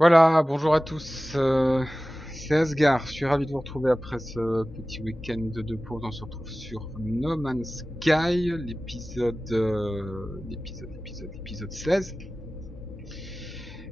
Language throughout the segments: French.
Voilà, bonjour à tous, euh, c'est Asgard, je suis ravi de vous retrouver après ce petit week-end de pause, on se retrouve sur No Man's Sky, l'épisode, euh, l'épisode, l'épisode, l'épisode 16.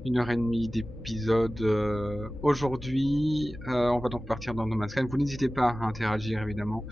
Une heure et demie d'épisode euh, aujourd'hui, euh, on va donc partir dans No Man's Sky, vous n'hésitez pas à interagir évidemment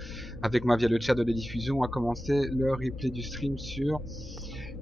avec moi via le chat de la diffusion, à commencer le replay du stream sur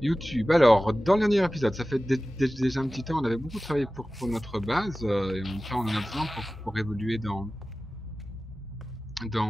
YouTube. Alors, dans le dernier épisode, ça fait déjà un petit temps, on avait beaucoup travaillé pour, notre base, euh, et en on en a besoin pour, évoluer dans,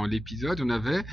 l'épisode. On avait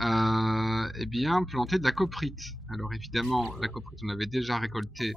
euh, eh bien planté de la coprite. Alors évidemment, la coprite, on avait déjà récolté,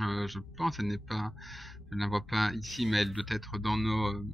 euh, je pense, elle n'est pas, je ne la vois pas ici, mais elle doit être dans nos,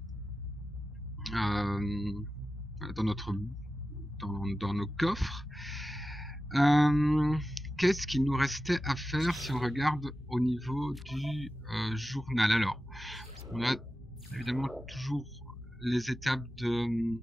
euh, nos coffres. Qu'est-ce qu'il nous restait à faire si on regarde au niveau du euh, journal? Alors, on a évidemment toujours les étapes de,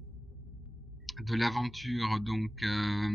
de l'aventure, donc euh,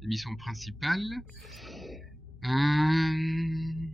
les missions principales. Euh,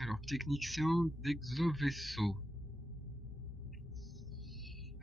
alors, technicien d'exo-vaisseau.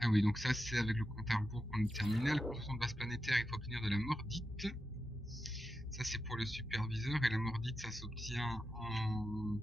Ah oui, donc ça c'est avec le compte à rebours qu'on est terminal. Construction de base planétaire, il faut obtenir de la mordite. Ça c'est pour le superviseur et la mordite ça s'obtient en...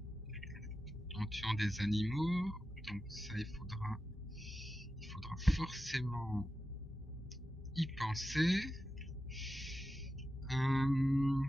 en tuant des animaux. Donc ça il faudra il faudra forcément y penser. Euh...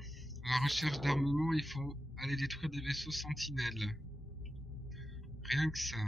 la recherche d'armement, il faut aller détruire des vaisseaux sentinelles. Rien que ça.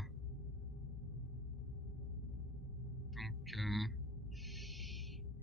Donc euh...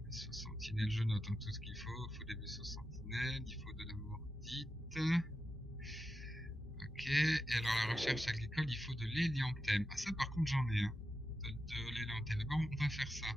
vaisseaux sentinelles, je note hein, tout ce qu'il faut. Il faut des vaisseaux sentinelles il faut de la mordite. Ok, et alors la recherche agricole, il faut de l'hélianthème. Ah ça par contre j'en ai un, de, de l'hélianthème. Bon, on va faire ça.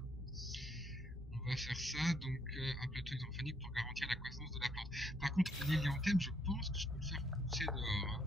On va faire ça, donc euh, un plateau hydrophonique pour garantir la croissance de la plante. Par contre, l'hélianthème, je pense que je peux le faire pousser dehors.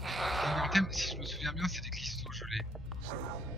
Hein. L'hélianthème, si je me souviens bien, c'est des cristaux gelés.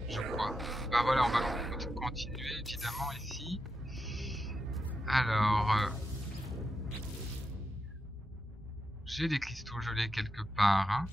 Je crois. Bah voilà, on va continuer évidemment ici. Alors... Euh, j'ai des cristaux gelés quelque part, hein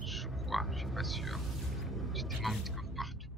Je crois, je suis pas sûr. J'ai tellement mis de coffres partout.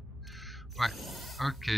Ouais, ok.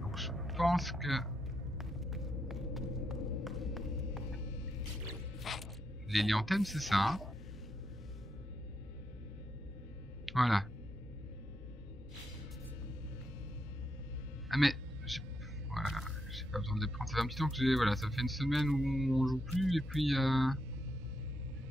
Donc je pense que... L'hélianthème, c'est ça, hein Voilà. Ah mais... Voilà, j'ai pas besoin de les prendre. Ça fait un petit temps que j'ai... Voilà, ça fait une semaine où on joue plus et puis... Euh...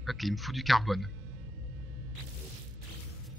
Ok, il me faut du carbone.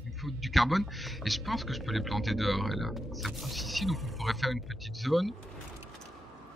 Il me faut du carbone. Et je pense que je peux les planter dehors. Là, ça pousse ici, donc on pourrait faire une petite zone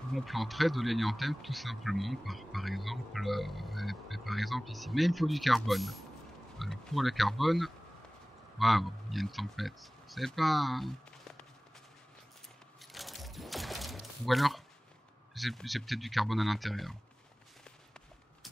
où on planterait de l'hélianthème tout simplement, par, par exemple, euh, par exemple ici. Mais il me faut du carbone. Alors pour le carbone, waouh, il y a une tempête. C'est pas. Ou alors, j'ai peut-être du carbone à l'intérieur.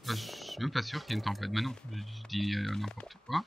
Je suis même pas sûr qu'il y ait une tempête. Mais non, je dis euh, n'importe quoi.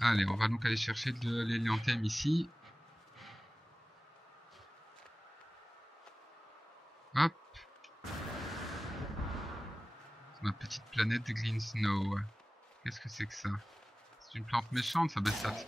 Allez, on va donc aller chercher de l'hélianthème ici. Hop. Ma petite planète Green Snow. Qu'est-ce que c'est que ça? C'est une plante méchante, ça,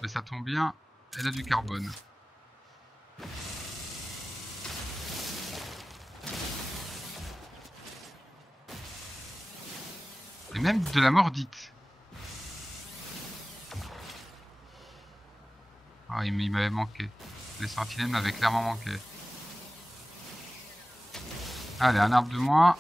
mais ça tombe bien. Elle a du carbone. Et même de la mordite. Ah, il m'avait manqué. Les sentinelles m'avaient clairement manqué. Allez, un arbre de moins.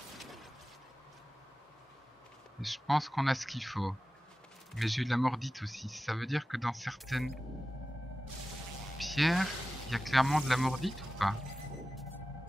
Je pense qu'on a ce qu'il faut. Mais j'ai eu de la mordite aussi. Ça veut dire que dans certaines pierres, il y a clairement de la mordite ou pas?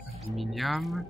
Aluminium.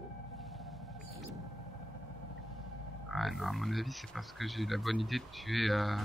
Ah non, à mon avis, c'est parce que j'ai eu la bonne idée de tuer... Euh...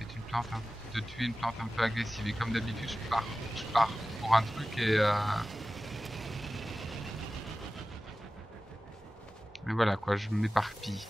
une plante, de tuer une plante un peu agressive. Et comme d'habitude, je pars, je pars pour un truc et... Euh... Mais voilà quoi, je m'éparpille.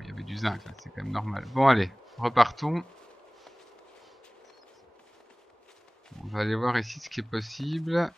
Il y avait du zinc là, c'est quand même normal. Bon allez, repartons. On va aller voir ici ce qui est possible.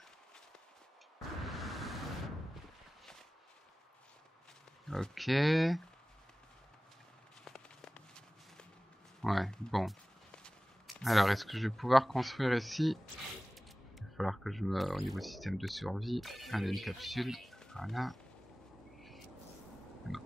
Ok. Ouais, bon. Alors, est-ce que je vais pouvoir construire ici? Il va falloir que je me... Au niveau système de survie, un une capsule. Voilà.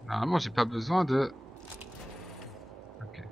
Normalement, j'ai pas besoin de... Ok.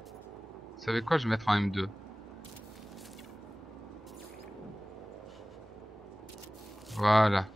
Vous savez quoi? Je vais mettre en M2. Voilà.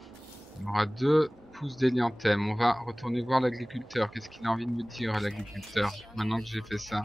On aura deux d'élianthème. On va retourner voir l'agriculteur. Qu'est-ce qu'il a envie de me dire, l'agriculteur, maintenant que j'ai fait ça?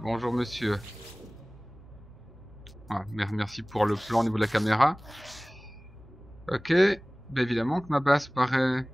Bonjour, monsieur. Ah, merci pour le plan au niveau de la caméra. Ok. Bien évidemment que ma base paraît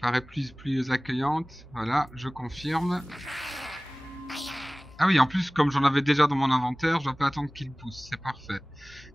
paraît plus plus accueillante. Voilà, je confirme. Ah oui, en plus, comme j'en avais déjà dans mon inventaire, je dois pas attendre qu'il pousse, c'est parfait.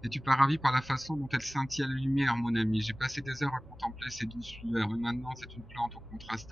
Et tu pas ravi par la façon dont elle scintille à la lumière, mon ami. J'ai passé des heures à contempler ces douces lueurs, mais maintenant c'est une plante au contraste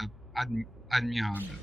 admirable.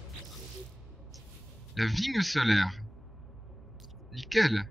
La vigne solaire. Nickel.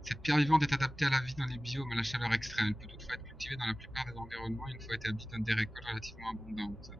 Cette pierre vivante est adaptée à la vie dans les biomes à la chaleur extrême. Elle peut toutefois être cultivée dans la plupart des environnements une fois établie dans des récoltes relativement abondantes.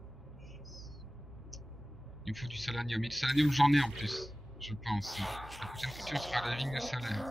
Il me faut du solanium. Et du solanium, j'en ai en plus, je pense. La prochaine culture sera la vigne solaire.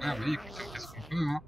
Ah oui, écoutez, on fait ce qu'on peut, hein.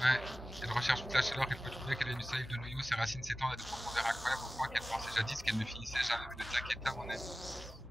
Ouais, elle recherche toute la chaleur qu'elle peut trouver, qu'elle ait du salive de noyau, ses racines s'étendent à de profondeurs incroyables au point qu'elle pensait jadis qu'elle ne finissait jamais de t'inquiéter à mon.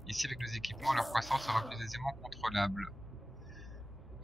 Ici, avec nos équipements, leur croissance sera plus aisément contrôlable.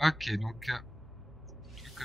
Ok, donc euh,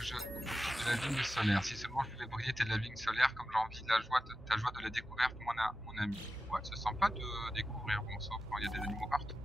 de la vigne solaire. Si seulement je pouvais briller telle la vigne solaire comme j'ai envie de la joie de ta joie de la découverte, mon, mon ami. Ouais, se sent pas de découvrir, bon, quand il y a des animaux partout.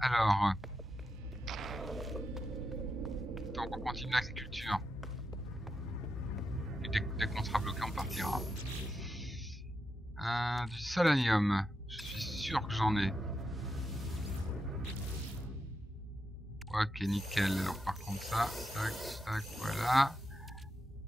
Alors, donc on continue l'agriculture. Dès, dès qu'on sera bloqué, on partira. Euh, du solanium. Je suis sûr que j'en ai. Ok, nickel. Alors par contre ça, tac, tac, voilà.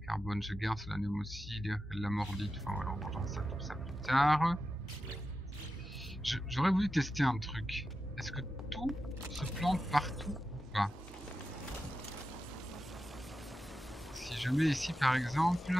Carbone, je garde, solanium aussi, la mordite. Enfin voilà, on mangera ça, tout ça plus tard. J'aurais voulu tester un truc. Est-ce que tout se plante partout ou pas? Si je mets ici par exemple...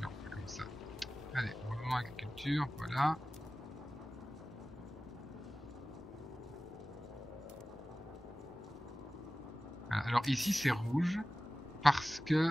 Non, comme ça. Allez, revenons à l'agriculture, voilà. Alors ici c'est rouge parce que...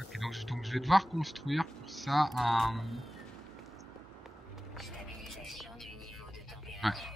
Ok, donc, je vais devoir construire pour ça un...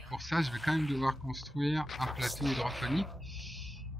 Pour ça je vais quand même devoir construire un plateau hydrophonique.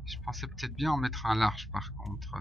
Je pensais peut-être bien en mettre un large par contre.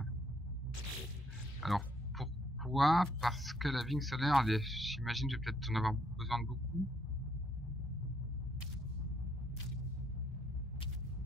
Alors pourquoi? Parce que la vigne solaire, j'imagine je vais peut-être en avoir besoin de beaucoup.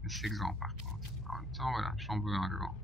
c'est grand par contre. En même temps, voilà, j'en veux un grand.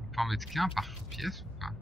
On peut en mettre qu'un par pièce ou pas?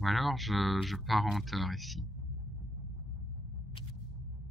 Ou alors je, je pars en hauteur ici.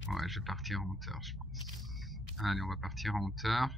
Ouais, je vais partir en hauteur, je pense. Allez, on va partir en hauteur.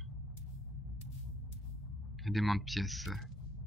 Élément de pièces.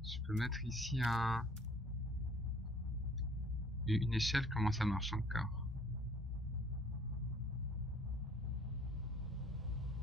Je peux mettre ici un... Une échelle, comment ça marche encore?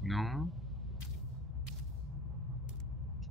Non.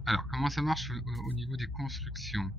Alors, comment ça marche au, niveau des constructions?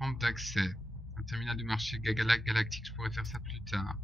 Rampe d'accès. Un terminal de marché galactique, je pourrais faire ça plus tard.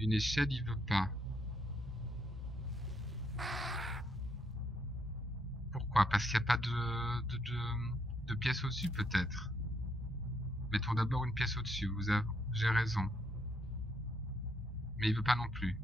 Une échelle, il veut pas. Pourquoi? Parce qu'il n'y a pas de, pièce au-dessus, peut-être. Mettons d'abord une pièce au-dessus, vous avez, j'ai raison. Mais il veut pas non plus.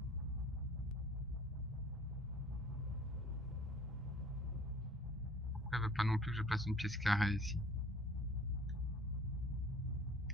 Pourquoi il veut pas non plus que je passe une pièce carrée ici?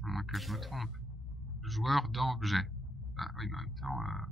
À moins que je me trompe. Joueur d'objet. Ah oui, mais en même temps... Euh,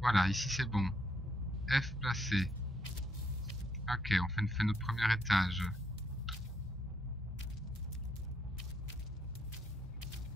voilà, ici c'est bon. F placé. Ok, on fait, notre premier étage.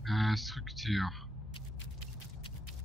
Euh, structure.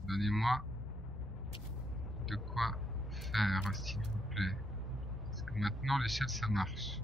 Donnez-moi de quoi faire, s'il vous plaît. Parce que maintenant, l'échelle, ça marche.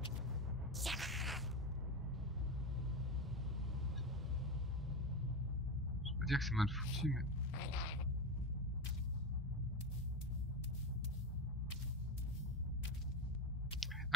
Je peux que c'est mal foutu, mais...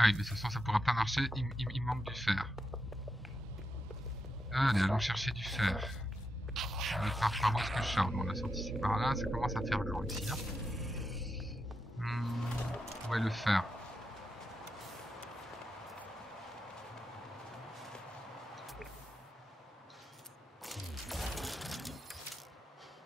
Ah oui, mais de toute façon, ça pourra pas marcher, il, manque du fer. Allez, allons chercher du fer. Par, où est-ce que je Bon, on a sorti c'est par là, ça commence à faire grand ici. Hein. Hmm, le fer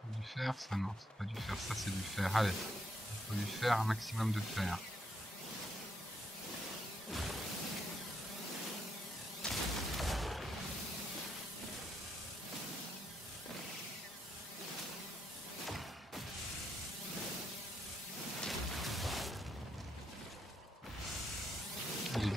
Du ça non, c'est pas du fer, ça c'est du fer. Allez, il faut du fer, un maximum de fer.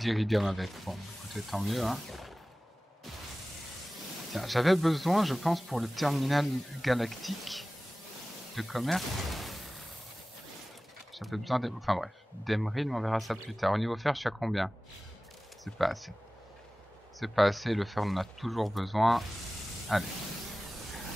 d'iridium avec. Bon, écoutez, tant mieux. Hein. J'avais besoin, je pense, pour le terminal galactique de commerce. J'avais besoin de... Enfin bref, d'Emerald, on verra ça plus tard. Au niveau fer, je suis à combien? C'est pas assez. C'est pas assez, le fer, on en a toujours besoin. Allez.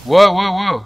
Wow, wow, wow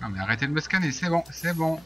Non mais arrêtez de me scanner, c'est bon, c'est bon.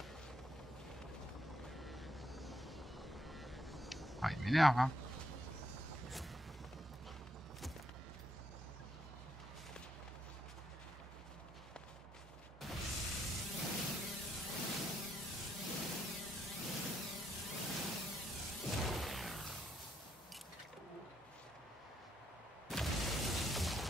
Ah, il m'énerve, hein.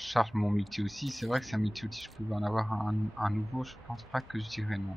Recharge mon multi aussi. C'est vrai que c'est un multi outil, je pouvais en avoir un, nouveau. Je pense pas que je dirais non.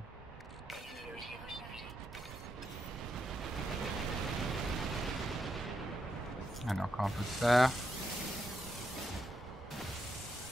Allez, encore un peu de fer.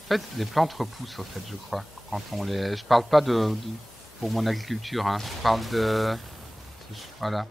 En fait, les plantes repoussent, au fait, je crois. Quand on les... Je parle pas de... pour mon agriculture, hein. Je parle de... Voilà.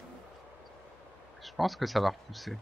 Je pense que ça va repousser.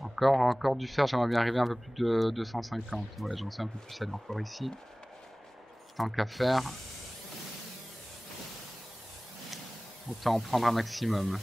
Encore, encore du fer, j'aimerais bien arriver un peu plus de 250. Ouais, j'en sais un peu plus, aller encore ici. Tant qu'à faire. Autant en prendre un maximum.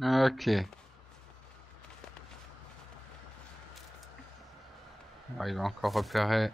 Ok. il va encore repérer.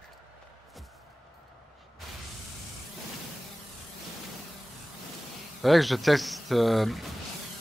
Vrai que je teste euh,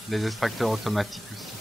les extracteurs automatiques aussi.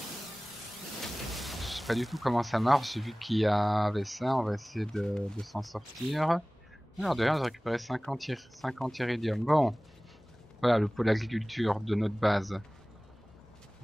Je sais pas du tout comment ça marche, j'ai vu qu'il y avait ça, on va essayer de, s'en sortir. Alors derrière j'ai récupéré 50, 50 iridium. Bon, voilà le pôle agriculture de notre base.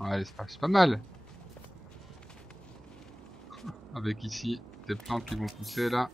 Ouais, c'est pas, mal. Avec ici des plantes qui vont pousser là.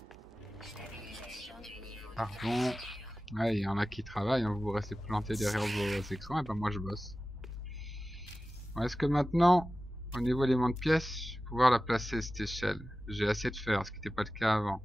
Pardon. Ouais, il y en a qui travaillent, hein. vous restez planté derrière vos sections, et ben moi je bosse. Est-ce que maintenant, au niveau élément de vais pouvoir la placer cette échelle? J'ai assez de fer, ce qui n'était pas le cas avant.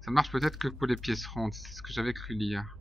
Ça marche peut-être que pour les pièces rondes, c'est ce que j'avais cru lire.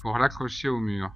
pour l'accrocher au mur.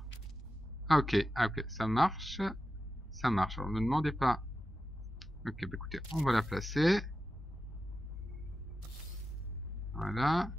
Ah ok, ah, ok, ça marche. Ça marche, alors ne demandez pas. Ok, bah écoutez, on va la placer. Voilà.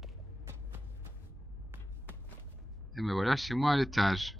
Et ben voilà, chez moi à l'étage.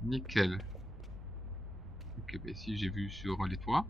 Nickel. Ok, bah ici j'ai vu sur les toits.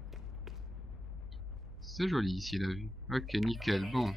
C'est joli ici la vue. Ok, nickel, bon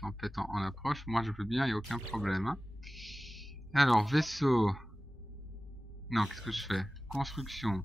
tempête en, en, approche. Moi, je veux bien, il n'y a aucun problème. Hein. Alors, vaisseau. Non, qu'est-ce que je fais? Construction.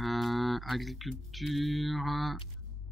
Euh, agriculture.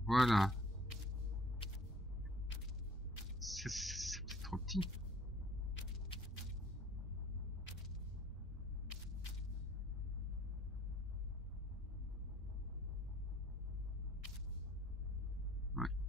Voilà. C'est trop petit.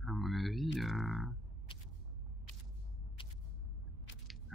à mon avis. Euh...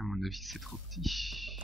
À mon avis, c'est trop petit.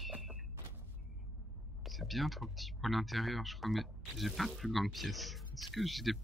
C'est bien trop petit pour l'intérieur, je crois, mais j'ai pas de plus grande pièce. Est-ce que j'ai des...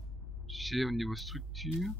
J'ai au niveau structure...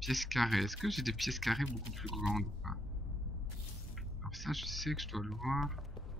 Pièces carrées. Est-ce que j'ai des pièces carrées beaucoup plus grandes ou pas? Alors ça, je sais que je dois le voir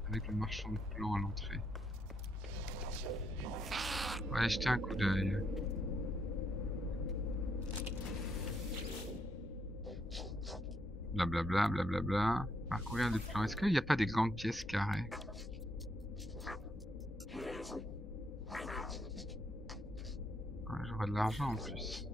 avec le marchand de plans à l'entrée. Ouais, jeter un coup d'œil. Blablabla, blablabla. Parcourir les plans. Est-ce qu'il n'y a pas des grandes pièces carrées? J'aurais de l'argent en plus.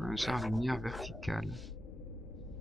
Un jardinière verticale.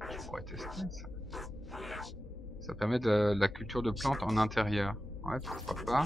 Je pourrais tester ça. Ça permet de la culture de plantes en intérieur. Ouais, pourquoi pas.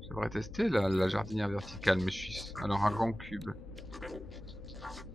J'aimerais tester la, jardinière verticale, mais je suis... Alors un grand cube.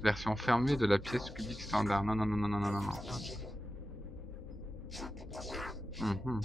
Version fermée de la pièce cubique standard. Non, non, non, non, non, non, non.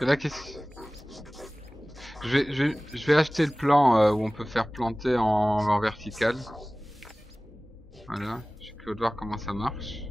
Non. là, qu'est-ce... Je vais, acheter le plan euh, où on peut faire planter en, en vertical. Voilà, je peux voir comment ça marche.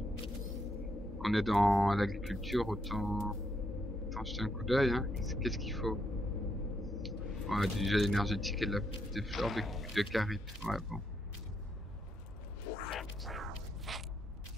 On est dans l'agriculture, autant, autant jeter un coup d'œil. Hein. Qu'est-ce qu'il faut? Ouais, du gel énergétique et de la, des fleurs de, de. Ouais, bon.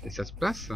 Et ça se passe?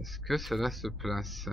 Est-ce que cela se place?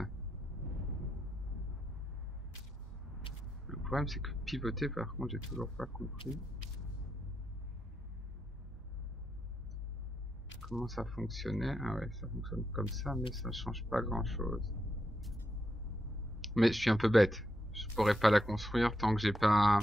Le problème c'est que pivoter par contre j'ai toujours pas compris. Comment ça fonctionnait? Ah ouais ça fonctionne comme ça mais ça change pas grand chose. Mais je suis un peu bête. Je pourrais pas la construire tant que j'ai pas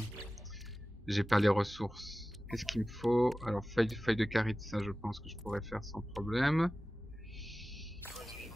j'ai pas les ressources. Qu'est-ce qu'il me faut? Alors feuille, feuille de carite, ça je pense que je pourrais faire sans problème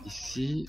ici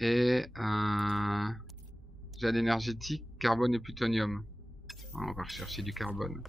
et un gel énergétique, carbone et plutonium. On va rechercher du carbone.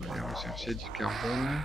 On va rechercher du carbone.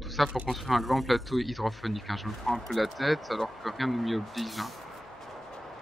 Tout ça pour construire un grand plateau hydrophonique. Hein. Je me prends un peu la tête alors que rien ne m'y oblige. Hein.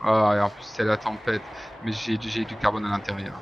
Ah, et en plus c'est la tempête. Mais j'ai du carbone à l'intérieur.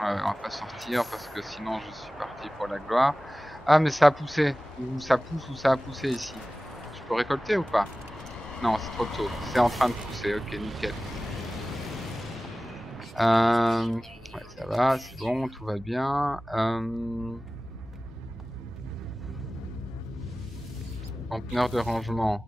on va pas sortir parce que sinon je suis parti pour la gloire. Ah mais ça a poussé. Ou ça pousse ou ça a poussé ici. Je peux récolter ou pas? Non, c'est trop tôt. C'est en train de pousser. Ok, nickel. Euh... Ouais, ça va, c'est bon, tout va bien. Euh... Conteneur de rangement.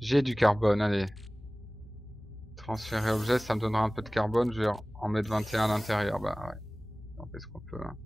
J'ai du carbone, allez. Transférer objet, ça me donnera un peu de carbone. Je vais en mettre 21 à l'intérieur. Bah ouais. On fait ce qu'on peut. Hein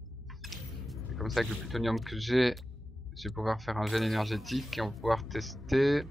comme ça avec le plutonium que j'ai, je vais pouvoir faire un gel énergétique et on va pouvoir tester.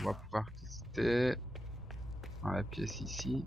On va pouvoir tester dans la pièce ici.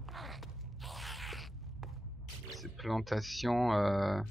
Ces plantations. Euh...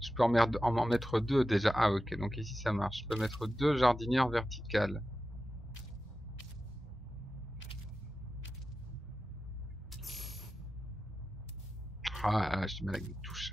Je peux en, en mettre deux déjà. Ah ok, donc ici ça marche. Je peux mettre deux jardinières verticales. Ah, j'ai mal avec les touches.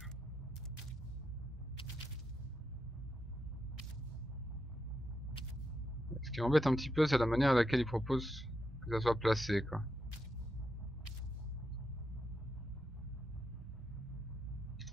Ce qui m'embête un petit peu, c'est la manière à laquelle il propose que ça soit placé, quoi.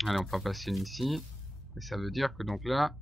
Allez, on peut passer une ici. Et ça veut dire que donc là...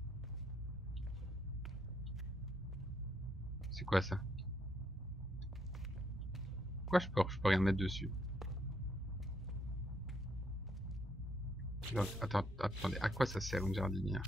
C'est quoi ça? Pourquoi je peux, je peux rien mettre dessus Attendez, à quoi ça sert une jardinière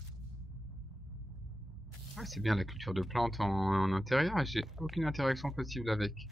ah, c'est bien la culture de plantes en, intérieur et j'ai aucune interaction possible avec.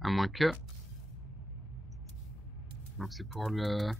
À moins que... Donc c'est pour le...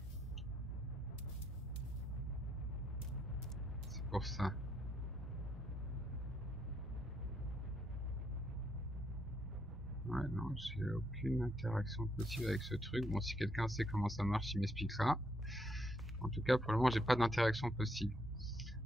C'est pour ça. Ouais, non, j'ai aucune interaction possible avec ce truc. Bon, si quelqu'un sait comment ça marche, il m'expliquera En tout cas, pour le moment, j'ai pas d'interaction possible.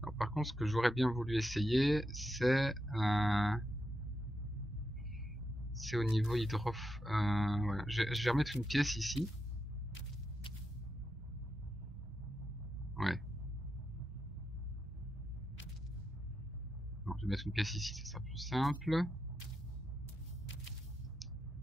Alors, par contre, ce que j'aurais bien voulu essayer, c'est c'est au niveau hydro. Euh, voilà. je, vais remettre une pièce ici. Ouais. Je vais mettre une pièce ici, ça sera plus simple.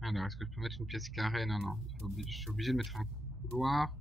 Alors, est-ce que je peux mettre une pièce carrée? Non, non. je suis obligé de mettre un couloir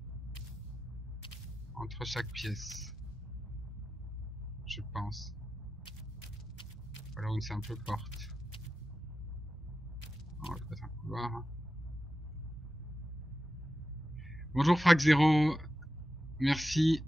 entre chaque pièce. Je pense. Alors une simple porte. Hein. Bonjour Frac 0. Merci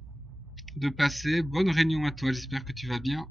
de passer. Bonne réunion à toi. J'espère que tu vas bien.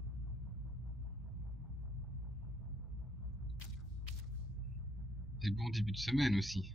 Et bon début de semaine aussi.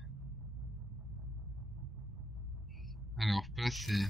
Alors, placer.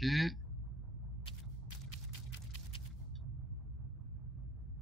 Ok.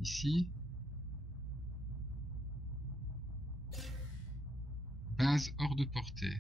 Ici. Base hors de portée.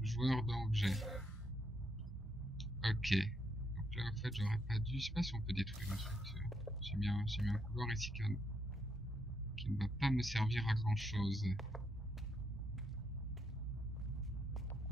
Joueur d'objet. Ok. Donc là, en fait, j'aurais pas dû... Je sais pas si on peut détruire structure. J'ai mis, un... mis un couloir ici qui ne va pas me servir à grand chose.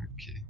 Ok.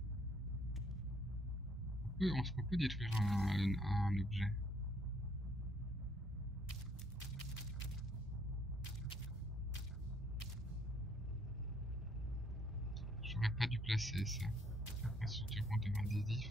Qu'on peut détruire un, objet J'aurais pas dû placer ça. Infrastructure compteur adhésif.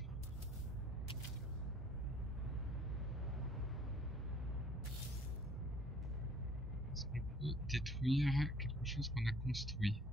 Est-ce qu'on peut détruire quelque chose qu'on a construit?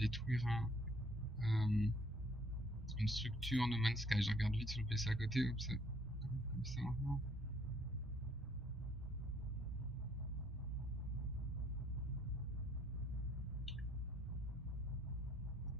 Détruire un... une structure No Man's Sky. Je regarde vite sur le PC à côté. Comme ça. Comme ça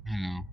Alors.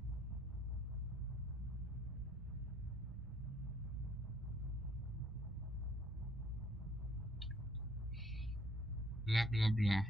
Bla.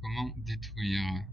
Comment détruire?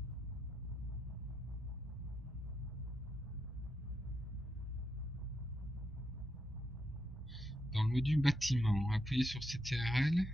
Dans le menu bâtiment, appuyez sur CTRL.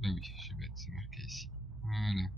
Bah oui, je suis bête, c'est marqué ici. Voilà.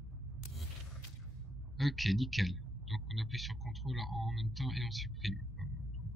Ok, nickel. Donc on appuie sur CTRL en même temps et on supprime.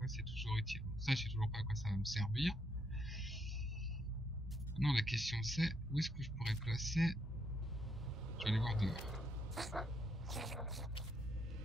Donc c'est toujours utile. ça, je sais toujours pas à quoi ça va me servir. Maintenant, la question c'est, où est-ce que je pourrais placer... Je vais aller voir dehors.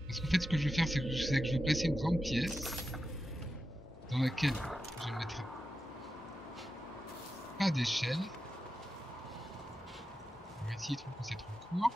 Parce qu'en fait, ce que je vais faire, c'est que, que je vais placer une grande pièce dans laquelle je ne mettrai pas d'échelle. Ici, il trouve que c'est trop court.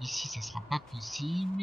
Ici, ça sera pas possible.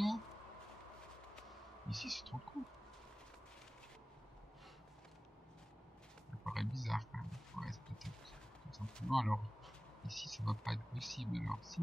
Ici, c'est trop court. Ça paraît bizarre quand même. Ouais, c'est peut-être tout simplement. Alors, ici, ça va pas être possible. Alors, si.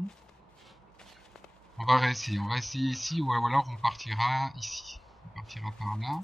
On va réessayer. On va essayer ici ou alors on partira ici. On partira par là.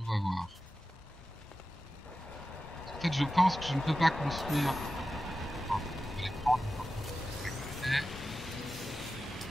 On va voir. En fait, je pense que je ne peux pas construire... prendre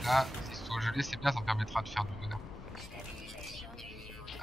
Là, si c'est gelé, c'est bien, ça me permettra de faire du bonheur.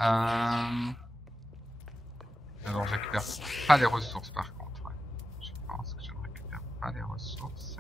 Euh... Alors, je récupère pas les ressources par contre. Je pense que je ne récupère pas les ressources.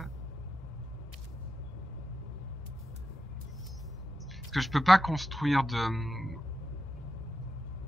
Parce que je peux pas construire de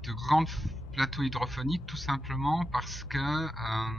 de grands plateaux hydrophoniques tout simplement parce que euh,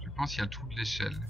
je pense qu'il y a tout de l'échelle.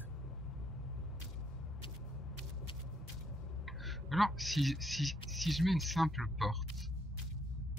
Alors, si, si, si, je mets une simple porte,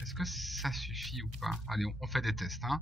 est-ce que ça suffit ou pas? Allez, on, fait des tests. Hein.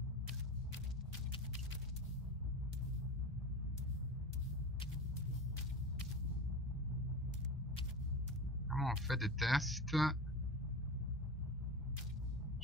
On fait des tests?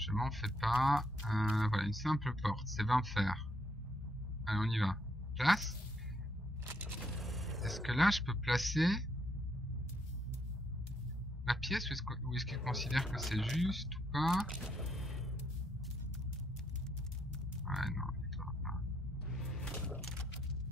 Je m'en fais pas. Euh, voilà, une simple porte, c'est 20 fer. Allez, on y va. Place. Est-ce que là, je peux placer la pièce ou est-ce qu'il considère que c'est juste ou pas? Ouais, non,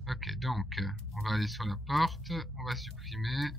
pas. Donc, on va aller sur la porte, on va supprimer.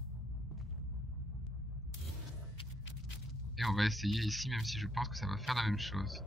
Et on va essayer ici, même si je pense que ça va faire la même chose.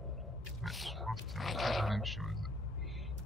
Ouais, je pense que ça va faire la même chose.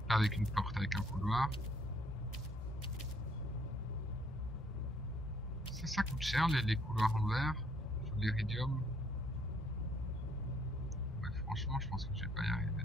Avec une porte, avec un couloir. Ça, ça coûte cher, les, les couloirs en verre. L'iridium. Ouais, franchement, je pense que je vais pas y arriver.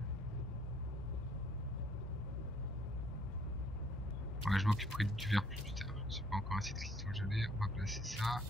Ouais, je m'occuperai du verre plus tard. J'ai pas encore assez de cristaux gelés. On va placer ça.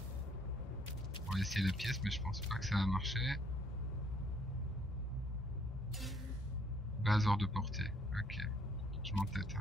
Va essayer la pièce, mais je pense pas que ça va marcher. Base hors de portée. Ok. Je m'entête. Hein.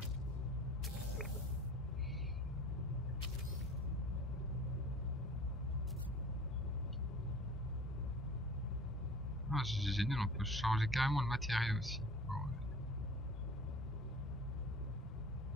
Ah, c'est génial, on peut changer carrément le matériau aussi.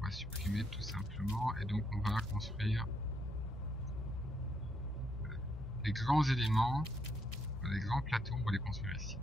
On va supprimer tout simplement et donc on va construire les grands éléments, les grands plateaux, on va les construire ici.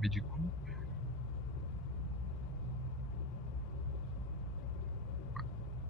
Mais du coup,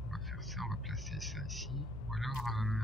on va faire ça, on va placer ça ici. Ou alors, euh,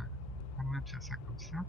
on va faire ça comme ça.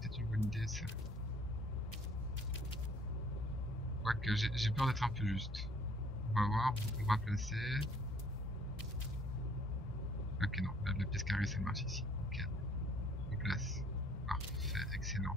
C'est une bonne idée ça. Quoique, j'ai peur d'être un peu juste. On va voir, on va placer. Ok, non, la pièce carrée ça marche ici. Ok. On place. Parfait, excellent.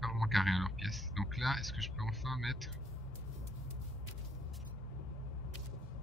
Pas vraiment carré à leur pièce. Donc là, est-ce que je peux enfin mettre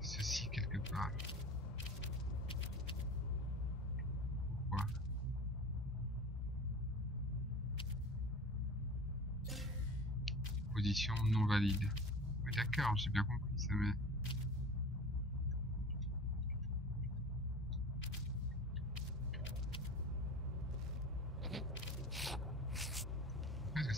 ceci quelque part? Pourquoi? Position non valide. Oui, d'accord, j'ai bien compris ça, mais...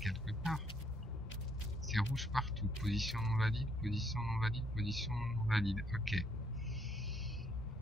quelque part. C'est rouge partout. Position non valide, position non valide, position non valide. Ok.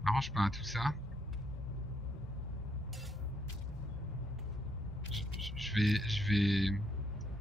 M'arrange pas tout ça. Je, vais, je vais,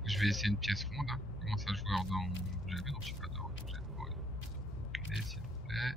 je vais essayer une pièce ronde. Hein. Comment ça, joueur dans j'avais non, je suis pas dans Ok, s'il vous plaît.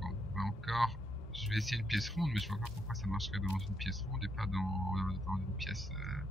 Bon, encore je vais essayer une pièce ronde, mais je vois pas pourquoi ça marcherait dans une pièce ronde et pas dans, dans une pièce euh,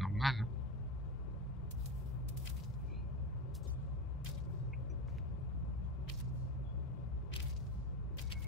normale. Hein.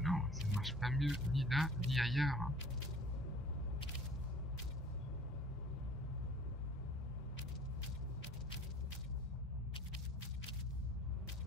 Non, ça ne marche pas mieux ni là ni ailleurs. Hein.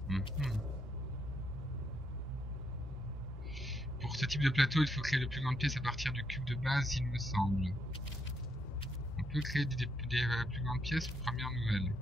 Mhm. Pour ce type de plateau, il faut créer de plus grandes pièces à partir du cube de base, il me semble. On peut créer des, euh, plus grandes pièces, première nouvelle.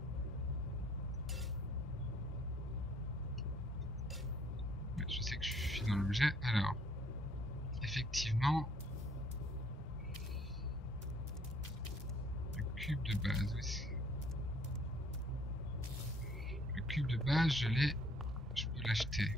Je sais que je suis dans l'objet. Alors, effectivement, le cube de base, aussi. Le cube de base, je l'ai, je peux l'acheter.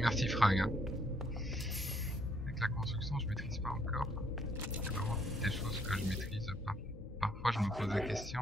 Merci Frag. Avec la construction, je maîtrise pas encore. Il y a vraiment des choses que je maîtrise pas. Parfois, je me pose la question.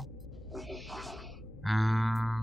Euh...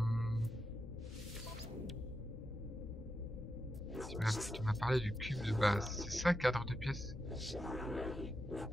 Tu m'as parlé du cube de base. C'est ça, cadre de pièces?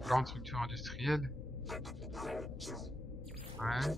Grande structure industrielle? Ouais.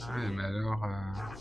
Ah ouais, mais alors... Euh...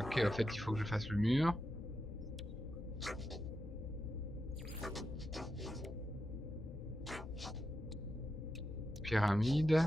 Ok, en fait, il faut que je fasse le mur. Pyramide.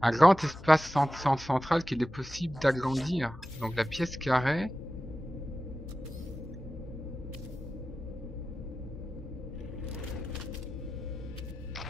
Un grand espace central qu'il est possible d'agrandir. Donc la pièce carrée.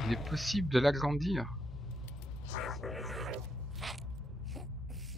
Il est possible de l'agrandir.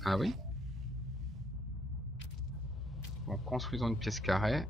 Ah oui Bon, construisons une pièce carrée.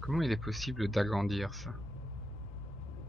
Comment il est possible d'agrandir ça?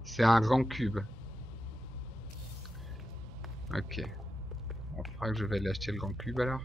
C'est un grand cube. Ok. On fera que je vais l'acheter le grand cube alors.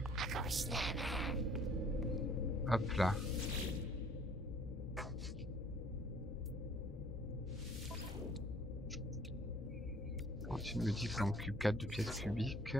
Hop là. Quand tu me dis grand cube 4 de pièces cubiques.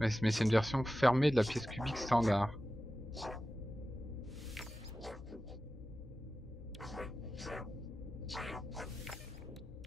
Mais, c'est une version fermée de la pièce cubique standard.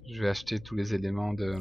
Je vais acheter tous les éléments de...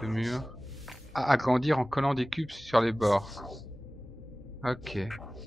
de mur. Ah, agrandir en collant des cubes sur les bords. Ok.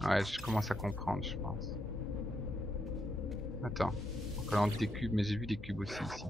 Ouais, je commence à comprendre, je pense. Attends. En collant des cubes, mais j'ai vu des cubes aussi ici.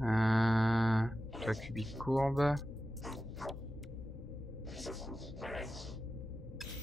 Euh, la cubique courbe.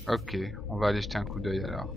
Ok, on va aller jeter un coup d'œil alors.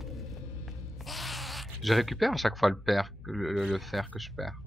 Je récupère à chaque fois le, fer que je perds.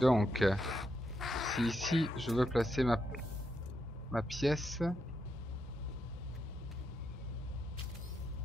Donc, si ici je veux placer ma, pièce,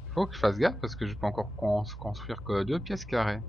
faut que je fasse gaffe parce que je peux encore construire que deux pièces carrées.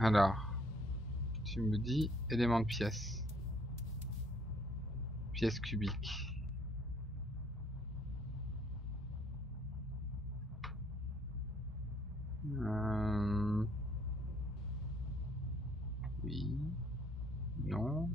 Alors, tu me dis élément de pièce. Pièce cubique. Euh, oui. Non.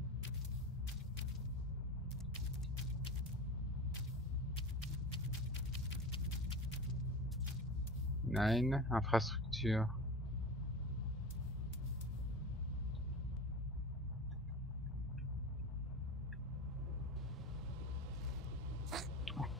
Nine, infrastructure.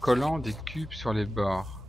Collant des cubes sur les bords.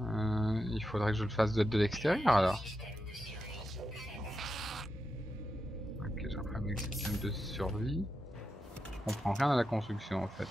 Euh, il faudrait que je le fasse de, l'extérieur alors. Ok, j'ai un problème de survie. Je comprends rien à la construction en fait.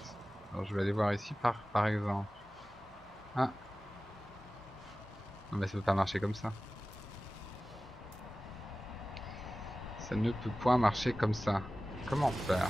Alors je vais aller voir ici par, par exemple. Ah. Non mais ça peut pas marcher comme ça. Ça ne peut point marcher comme ça. Comment faire?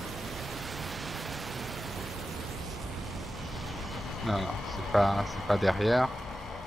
Non, non, c'est pas, c'est pas derrière,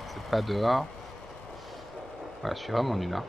c'est pas dehors. Voilà, je suis vraiment nul. Hein.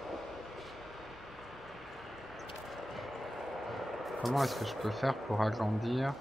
Comment est-ce que je peux faire pour agrandir?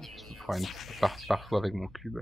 Je une parfois avec mon cube.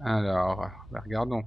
Alors, bah, regardons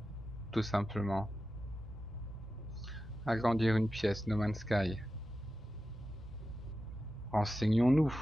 tout simplement. Agrandir une pièce, No Man's Sky. Renseignons-nous.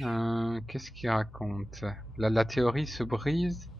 Euh, Qu'est-ce qu'il raconte? La, la théorie se brise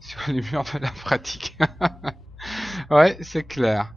sur les murs de la pratique. ouais, c'est clair.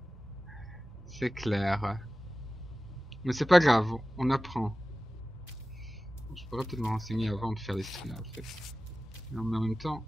C'est clair. Mais c'est pas grave, on apprend. Je pourrais peut-être me renseigner avant de faire les streams en fait. Mais en même temps...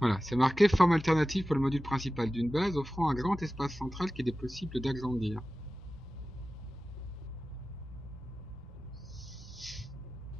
Voilà, c'est marqué forme alternative pour le module principal d'une base offrant un grand espace central qu'il est possible d'agrandir.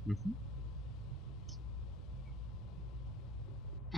Mhm.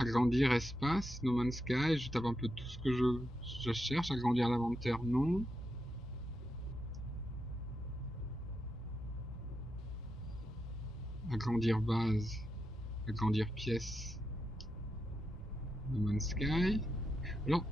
Agrandir espace, No Man's Sky, je tape un peu tout ce que je, cherche. Agrandir l'inventaire, non. Agrandir base, agrandir pièce, No Man's Sky. Alors,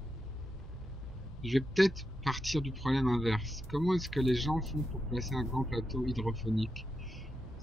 je vais peut-être partir du problème inverse. Comment est-ce que les gens font pour placer un grand plateau hydrophonique?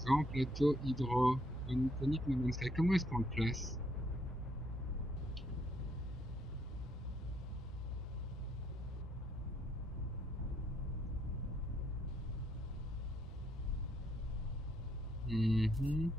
Grand plateau hydrophonique No Man's Sky, comment est-ce qu'on le place? Mhm.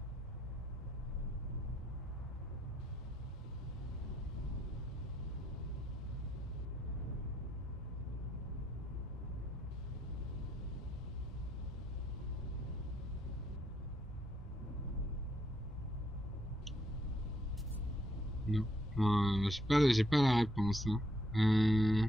Non, euh, j'ai pas, j'ai pas la réponse. Hein. Euh...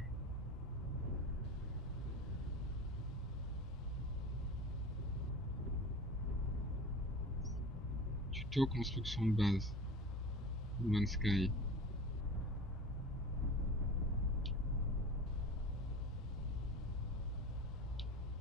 Construction de base. No Man's Sky.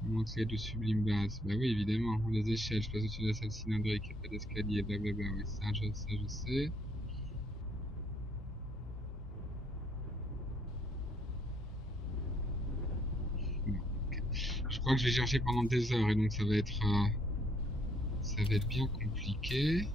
Montée de sublime base. Bah oui, évidemment. Les échelles, je passe au-dessus de la salle cylindrique, pas d'escalier, blablabla. Oui, ça, je, ça, je sais. Je crois que je vais chercher pendant des heures et donc ça va être... Euh, ça va être bien compliqué.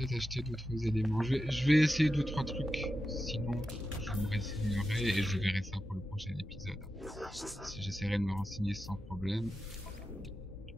Peut-être acheter d'autres éléments. Je vais, essayer deux trois trucs. Sinon, je me renseignerai et je verrai ça pour le prochain épisode. Si j'essaierai de me renseigner sans problème.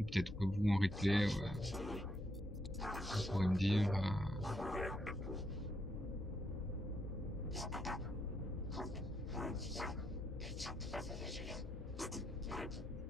Ou peut-être que vous en replay, vous pourrez me dire. Euh...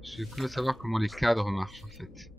Je veux savoir comment les cadres marchent en fait.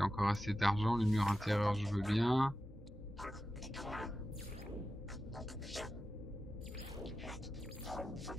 Encore assez d'argent, le mur intérieur je veux bien.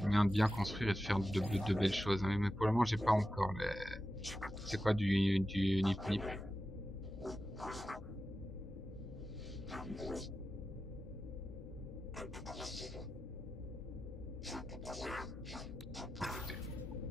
Bien de bien construire et de faire de, belles choses. Hein. Mais pour le moment j'ai pas encore les... C'est quoi du, du nip nip?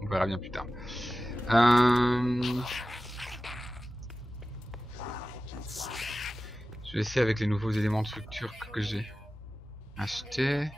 On verra bien plus tard. Euh... Je vais essayer avec les nouveaux éléments de structure que j'ai achetés.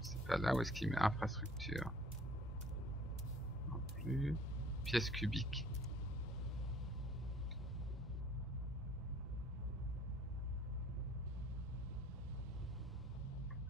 c'est pas là où est-ce qu'il met infrastructure. Non plus. Pièce cubique.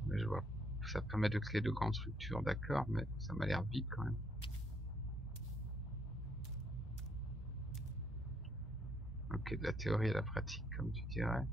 Mais je vois ça permet de créer de grandes structures, d'accord, mais ça m'a l'air vite quand même. Ok, de la théorie à la pratique, comme tu dirais.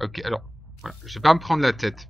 Ok, alors, voilà, je vais pas me prendre la tête.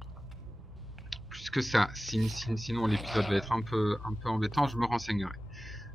Plus que ça, sinon l'épisode va être un peu, un peu embêtant, je me renseignerai.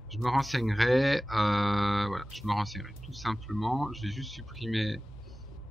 Je me renseignerai, euh, voilà, je me renseignerai tout simplement. Je vais juste supprimer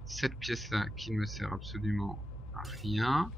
cette pièce là qui ne me sert absolument à rien.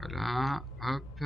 Voilà, hop.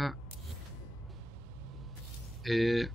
Et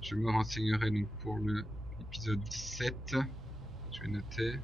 je me renseignerai donc pour l'épisode 17. Je vais noter.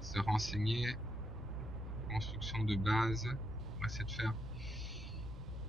Se renseigner. Construction de base. On va essayer de faire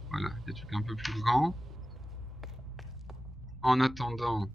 voilà, des trucs un peu plus grands. En attendant...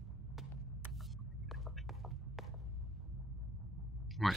Ouais.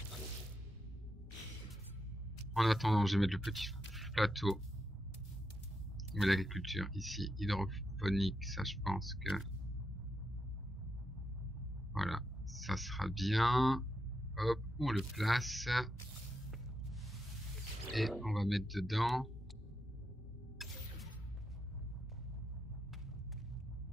En attendant, je vais mettre le petit plateau de l'agriculture ici, hydroponique, ça je pense que... Voilà, ça sera bien. Hop, on le place. Et on va mettre dedans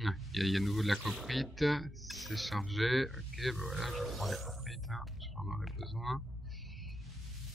Il y, a, nouveau de la coprite, c'est chargé, ok, bah voilà, je prends la coprite, hein, j'en aurai besoin.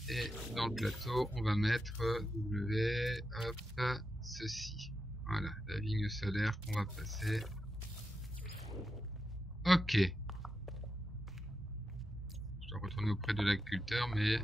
Et dans le plateau, on va mettre W, hop, ceci. Voilà, la vigne solaire qu'on va passer. Ok. Je dois retourner auprès de l'agriculteur, mais...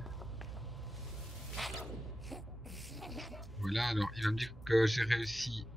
Voilà, alors il va me dire que j'ai réussi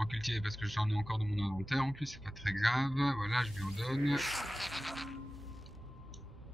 en cultiver parce que j'en ai encore dans mon inventaire en plus, c'est pas très grave. Voilà, je lui en donne.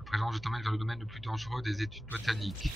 À présent, je t'emmène vers le domaine le plus dangereux des études botaniques.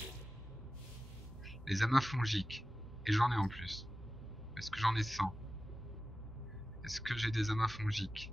Les amas fongiques. Et j'en ai en plus. Est-ce que j'en ai 100 Est-ce que j'ai des amas fongiques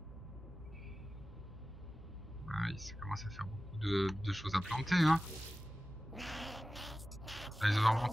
Oui, ça commence à faire beaucoup de, de choses à planter, hein. Les vraiment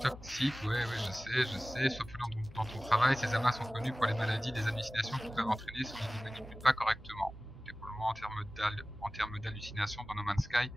toxiques, ouais, ouais, je sais, je sais. Sauf que dans, ton travail, ces amas sont connus pour les maladies des hallucinations qui peuvent entraîner si on ne les manipule pas correctement. Déploiement en termes d'hallucinations dans No Man's Sky,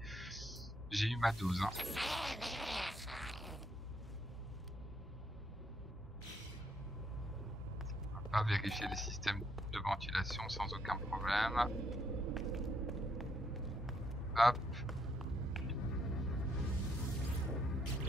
j'ai eu ma dose. Hein. va vérifier les systèmes de ventilation sans aucun problème. Hop.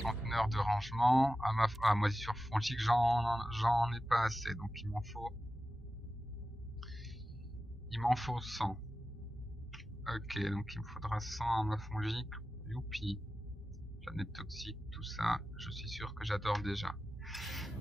Conteneur de rangement. À ma à moisissure fongique, j'en ai pas assez, donc il m'en faut. Il m'en faut 100. Ok, donc il me faudra 100 à ma fongique. Youpi. Planète toxique, tout ça, je suis sûr que j'adore déjà.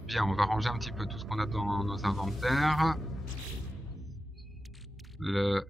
Bien, on va ranger un petit peu tout ce qu'on a dans nos inventaires. Le,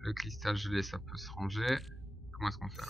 le cristal gelé, ça peut se ranger. Comment est-ce qu'on fait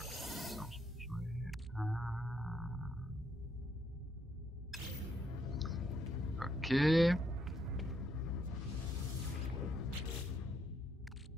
Ok.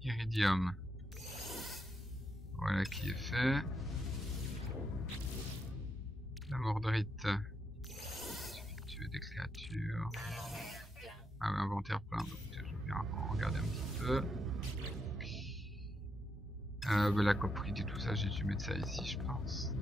Iridium. Voilà qui est fait. La mordrite. Tuer des créatures. Ah inventaire plein, donc je vais regarder un petit peu. Euh, bah, la coprite et tout ça, j'ai dû mettre ça ici, je pense.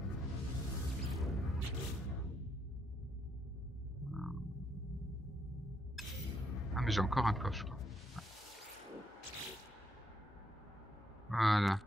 Ah mais j'ai encore un coffre. Voilà.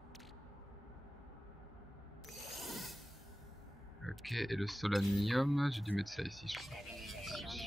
Ok, et le solanium, j'ai dû mettre ça ici, je crois.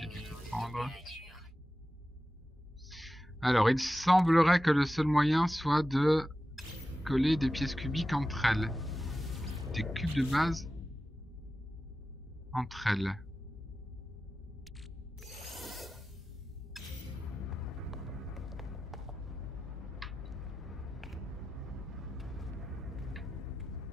J'ai dû tout prendre. Alors, il semblerait que le seul moyen soit de coller des pièces cubiques entre elles. Des cubes de base entre elles.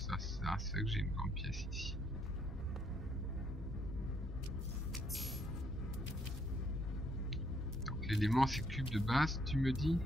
Ça, c'est que j'ai une grande pièce ici. Donc l'élément c'est cube de base, tu me dis?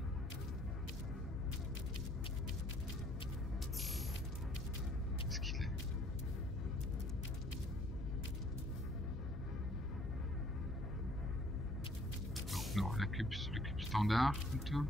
Non, la cube, le cube standard plutôt.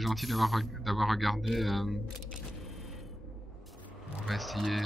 C'est gentil d'avoir d'avoir regardé. Euh, on va essayer.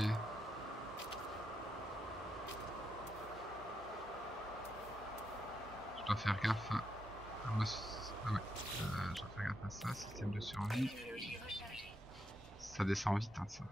Je dois faire gaffe à... Ah ouais. Euh, je dois faire gaffe à ça, système de survie. Ça descend vite hein, ça.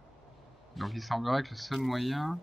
Donc il semblerait que le seul moyen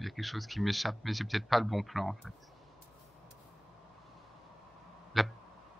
Il y a quelque chose qui m'échappe, mais j'ai peut-être pas le bon plan en fait.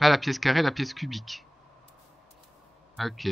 Pas la pièce carrée, la pièce cubique. Ok.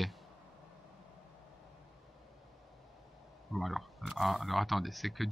Bon alors, ah, alors attendez, c'est que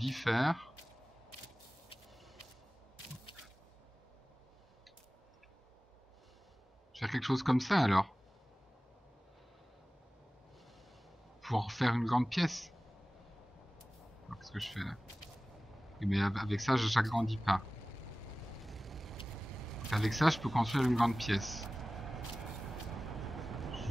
vais faire quelque chose comme ça alors. Pour faire une grande pièce. Qu'est-ce que je fais là? Mais avec ça, je n'agrandis pas. avec ça, je peux construire une grande pièce.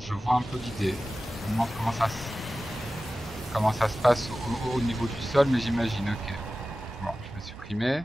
Je, vois un peu l'idée. Je me demande comment ça, comment ça se passe au, niveau du sol, mais j'imagine, ok. Bon, je vais supprimer.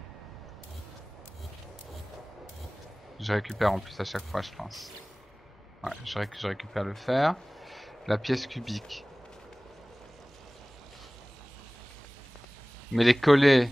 Je récupère en plus à chaque fois, je pense. Ouais, je récupère le fer. La pièce cubique. Mais les coller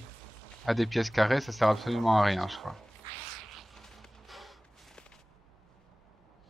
à des pièces carrées, ça sert absolument à rien, je crois.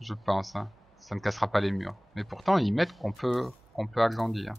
Je pense, hein. Ça ne cassera pas les murs. Mais pourtant, ils mettent qu'on peut, qu'on peut agrandir.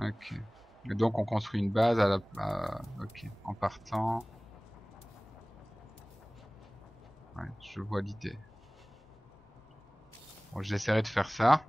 Ok. Et donc on construit une base à la... En partant... Je vois l'idée. Bon, j'essaierai de faire ça.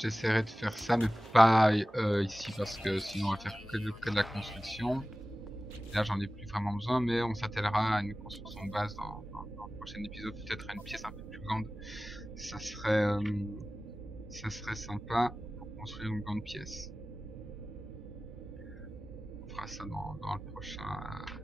J'essaierai de faire ça, mais pas euh, ici, parce que sinon on va faire que de, la construction. Là, j'en ai plus vraiment besoin, mais on s'attellera à une construction de base dans, le prochain épisode, peut-être à une pièce un peu plus grande. Ça serait, euh, ça serait sympa pour construire une grande pièce. On fera ça dans, dans le prochain... Euh,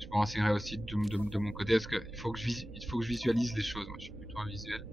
je me renseignerai aussi de, mon côté parce qu'il faut que je il faut que je visualise les choses moi je suis plutôt un visuel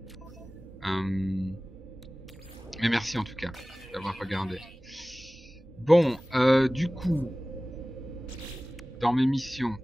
euh, Mais merci en tout cas d'avoir regardé. Bon, euh, du coup, dans mes missions,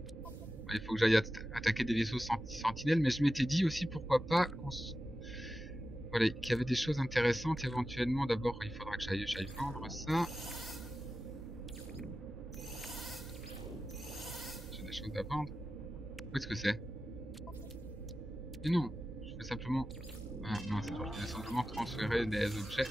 il faut que j'aille attaquer des vaisseaux sentinelles, mais je m'étais dit aussi pourquoi pas voilà, qu'il y avait des choses intéressantes éventuellement. D'abord, il faudra que j'aille vendre ça. J'ai des choses à vendre. Où est-ce que c'est? Mais non, je vais simplement... Ah non, vais simplement transférer des objets.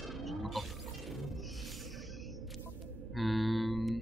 Je euh,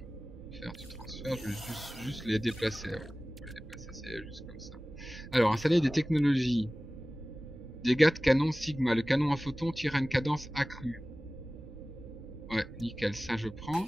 faire du transfert, vais juste, les déplacer. Vais comme ça. Alors, installer des technologies. Dégâts de canon Sigma. Le canon à photon tire à une cadence accrue. Ouais, nickel, ça je prends.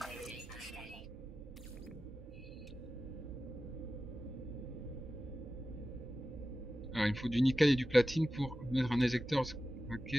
Il faut du nickel et du platine pour mettre un éjecteur. Ok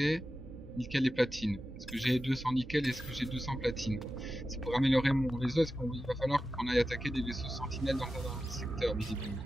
nickel et platine. Est-ce que j'ai 200 nickel et est-ce que j'ai 200 platine? C'est pour améliorer mon vaisseau. Est-ce qu'il va falloir qu'on aille attaquer des vaisseaux sentinelles dans un secteur, visiblement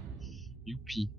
Youpi.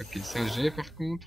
Ok, ça j'ai par contre.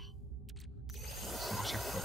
Ça à chaque fois.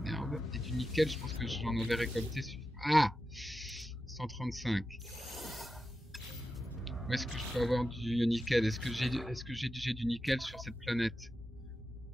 Énerve. Et du nickel, je pense que j'en avais récolté. Ah 135. Où est-ce que je peux avoir du nickel? Est-ce que j'ai est du nickel sur cette planète?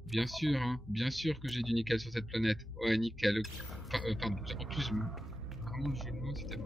Bien sûr, hein. bien sûr que j'ai du nickel sur cette planète. Ouais, nickel. Euh, pardon, en plus, vraiment le jeu de mots, c'était pas,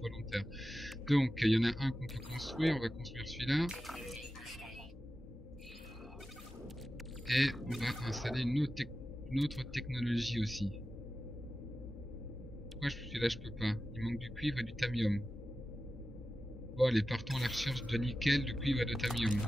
volontaire. Donc, il y en a un qu'on peut construire, on va construire celui-là. Et on va installer une autre, technologie aussi. Pourquoi celui-là je peux pas? Il manque du cuivre et du tamium. Bon allez, partons à la recherche de nickel, de cuivre et de tamium.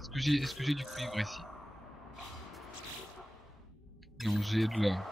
Est-ce que j'ai est -ce que du cuivre ici? Non, j'ai de là.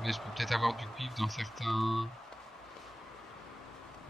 Mais je peux peut-être avoir du cuivre dans certains...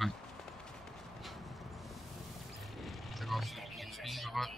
Ouais. Peut-être avoir du, cuivre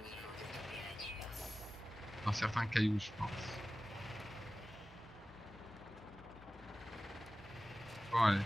dans certains cailloux, je pense. Bon, allez.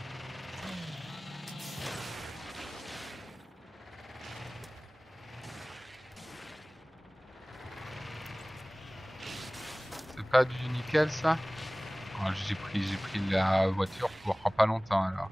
Pas du nickel ça oh, J'ai pris, j'ai pris la voiture pour pas longtemps alors.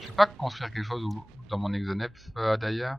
Je vais pas construire quelque chose dans mon exonep euh, d'ailleurs.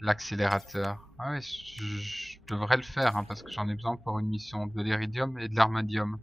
L'accélérateur. Ah ouais, je, devrais le faire hein, parce que j'en ai besoin pour une mission de l'iridium et de l'armadium.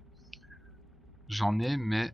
J'en ai mais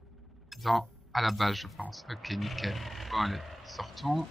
dans à la base je pense. Ok nickel. Bon allez, sortons.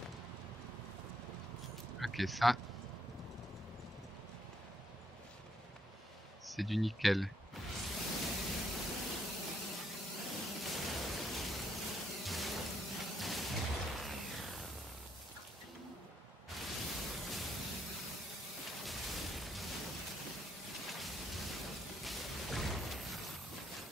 Ok ça c'est du nickel.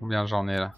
Combien j'en ai là?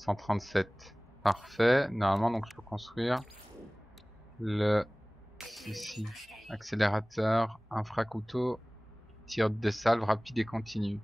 137. Parfait. Normalement, donc je peux construire le ici accélérateur, infra-couteau, tir de salve rapide et continu.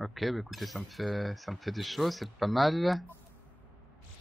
Ok, bah écoutez, ça me fait ça me fait des choses, c'est pas mal.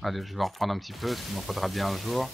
Allez, je vais en reprendre un petit peu, parce qu'il m'en faudra bien un jour.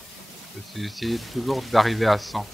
Je vais essayer toujours d'arriver à 100.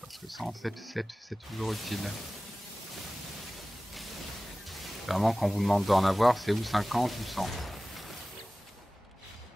Parce que 100, c'est toujours utile. Clairement, quand on vous demande d'en avoir, c'est ou 50 ou 100.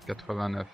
89.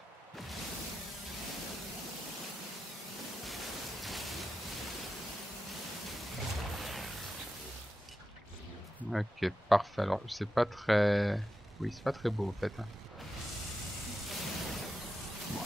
Ok, parfait. Alors, c'est pas très... Oui, c'est pas très beau, en fait. Hein.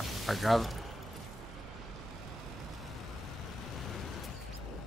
C'est pas grave.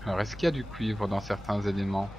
Alors, est-ce qu'il y a du cuivre dans certains éléments?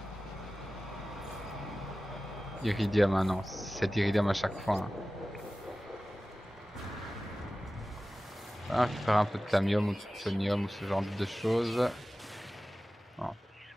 Iridium, ah non, c'est iridium à chaque fois. Hein. Ah, récupérer un peu de tamium ou de plutonium ou ce genre de choses.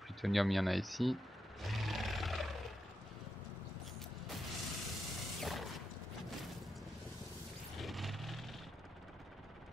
Plutonium, il y en a ici.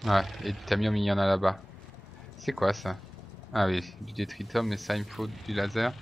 Ouais, et du tamium, il y en a là-bas. C'est quoi ça? Ah oui, du détritum, mais ça, il me faut du laser.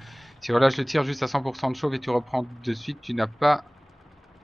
Tu relâches le tir juste à 100% de chauve et tu reprends de suite, tu n'as pas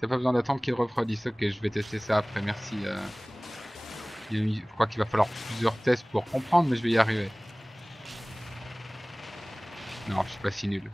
T'as pas besoin d'attendre qu'il refroidisse. Ok, je vais tester ça après, merci. Euh. Je crois qu'il va falloir plusieurs tests pour comprendre, mais je vais y arriver. Non, je suis pas si nul.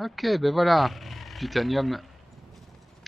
Ok, ben voilà. Titanium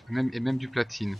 même, et même du platine.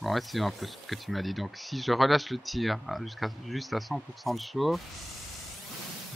Bon, ouais, c'est un peu ce que tu m'as dit. Donc, si je relâche le tir jusqu'à juste à 100% de chaud,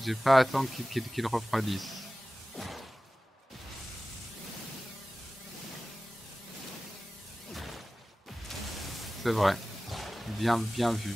j'ai pas attendre qu'il refroidisse. C'est vrai. Bien, bien vu.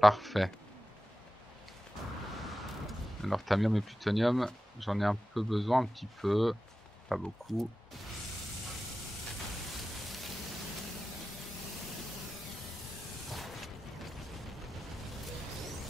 Parfait. Alors tamium et plutonium, j'en ai un peu besoin, un petit peu, pas beaucoup.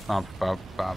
Enfin, pas, pas.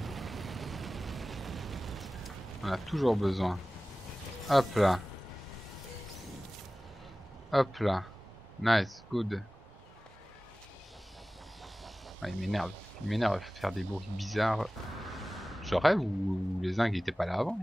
On a toujours besoin. Hop là. Hop là. Nice, good. Ah, il m'énerve. Il m'énerve faire des bruits bizarres. Rêve ou les zincs n'étaient pas là avant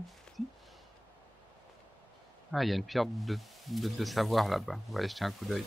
Ah, il y a une pierre de, de, savoir là-bas. On va aller jeter un coup d'œil.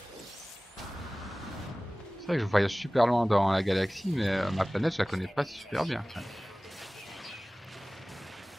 C'est vrai que je voyage super loin dans la galaxie, mais euh, ma planète, je la connais pas super bien.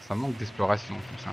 Ça manque d'exploration, tout ça.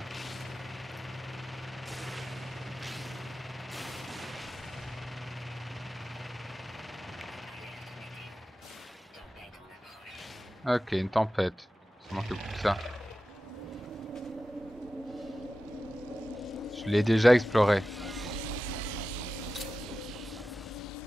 Ok, une tempête. Ça manque que ça. Je l'ai déjà exploré.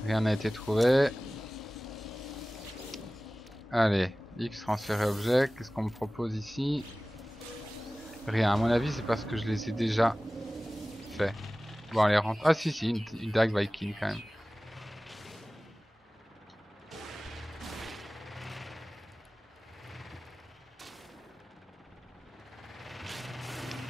Rien n'a été trouvé. Allez, X transférer objet. Qu'est-ce qu'on me propose ici? Rien. À mon avis, c'est parce que je les ai déjà fait. Bon, allez, rentre. Ah si, si, une, une Dark Viking quand même.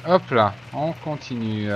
Hop là, on continue.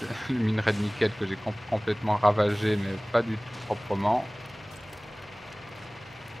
C'est le minerai de nickel que j'ai complètement ravagé, mais pas du tout proprement.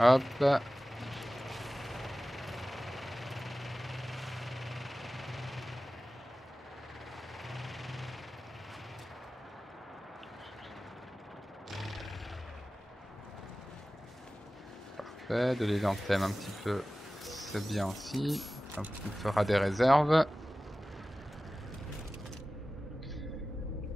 Hop. De l'élanthème un petit peu, c'est bien aussi. Ça me fera des réserves.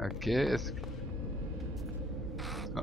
Ok,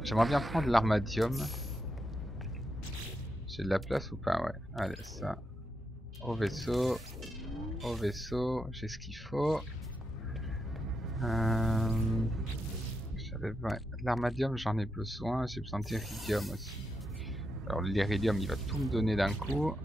J'aimerais bien prendre l'armadium. J'ai de la place ou pas? Ouais, allez, ça. Au vaisseau. Au vaisseau, j'ai ce qu'il faut. Euh... L'armadium, j'en ai besoin. J'ai besoin d'iridium aussi. Alors l'iridium il va tout me donner d'un coup.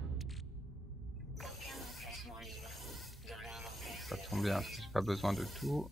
Ça tombe bien parce que j'ai pas besoin de tout.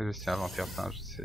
Je sais inventaire plein, je sais.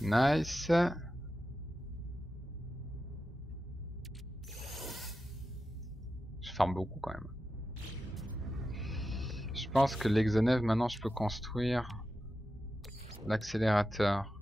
Nice. Je farme beaucoup quand même. Je pense que l'exonève maintenant je peux construire L'accélérateur.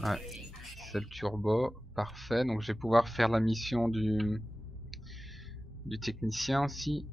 Ouais. C'est le turbo. Parfait. Donc je vais pouvoir faire la mission du, du technicien aussi.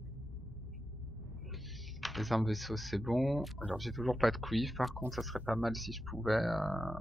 Les armes vaisseaux c'est bon. Alors j'ai toujours pas de cuivre par contre ça serait pas mal si je pouvais... Euh...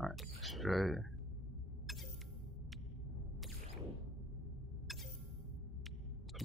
Ouais, je vais...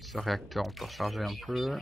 Ce réacteur on peut recharger un peu.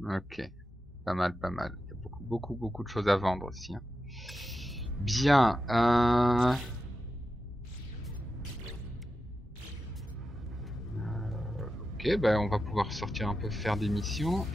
Ok. Pas mal, pas mal. Il y a beaucoup, beaucoup, beaucoup de choses à vendre aussi. Hein. Bien. Euh... Ok, ben on va pouvoir sortir un peu faire des missions.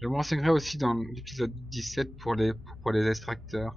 Je me renseignerai aussi dans l'épisode 17 pour les, pour les extracteurs.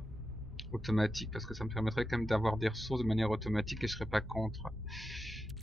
Automatique parce que ça me permettrait quand même d'avoir des ressources de manière automatique et je serais pas contre.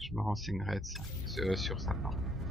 Je me renseignerai de ça. Sur ça,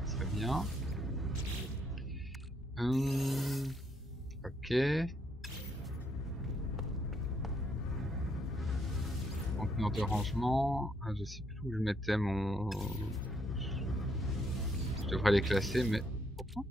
Très bien. Hum, ok. Conteneur de rangement. Ah, je sais plus où je mettais mon... Je devrais les classer, mais... Pourquoi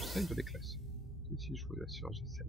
J'essaye de les classer. Si, je vous assure, j'essaye.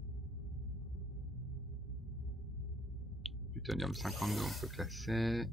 Plutonium 52, on peut classer.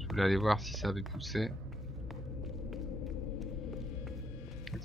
Je voulais aller voir si ça avait poussé.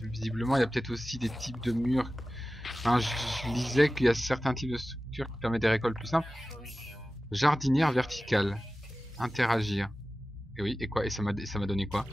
Visiblement, il y a peut-être aussi des types de murs. Enfin, je, lisais qu'il y a certains types de structures qui permettent des récoltes plus simples. Jardinière verticale. Interagir. Et oui, et quoi? Et ça m'a donné quoi?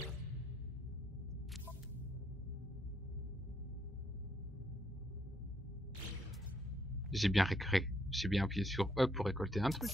J'ai bien récré. J'ai bien appuyé sur E pour récolter un truc.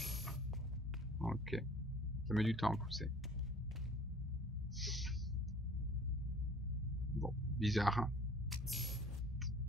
Ok. Ça met du temps à pousser. Bon, bizarre. Hein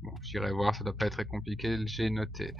bon, j'irai voir, ça doit pas être très compliqué, j'ai noté.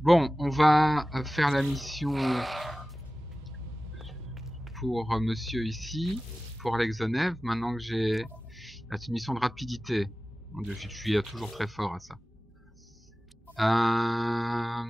Bon, on va faire la mission pour monsieur ici, pour Alexonev, maintenant que j'ai... C'est une mission de rapidité. Je suis toujours très fort à ça. Un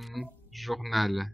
journal.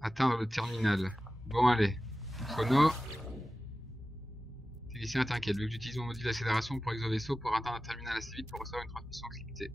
Atteindre le terminal. Bon allez. Chrono. Technicien t'inquiète. Vu que j'utilise mon module d'accélération pour exo-vaisseau pour atteindre un terminal assez vite pour recevoir une transmission cryptée.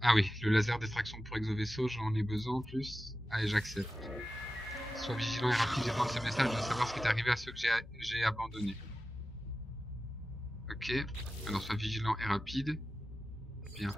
Ah oui, le laser d'extraction pour exo-vaisseau, j'en ai besoin en plus. Allez, j'accepte. Sois vigilant et rapide, j'ai besoin de ce message de savoir ce qui est arrivé à ceux que j'ai abandonnés. Ok. Alors, sois vigilant et rapide. Bien.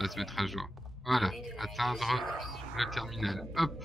Va se mettre à jour. Voilà. Atteindre le terminal. Hop.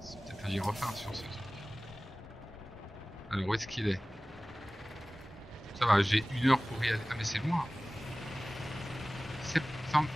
C'est peut-être un gyrophare sur ce truc. Alors, où est-ce qu'il est, Ça va, j'ai une heure pour y aller. Ah, mais c'est loin. Septembre.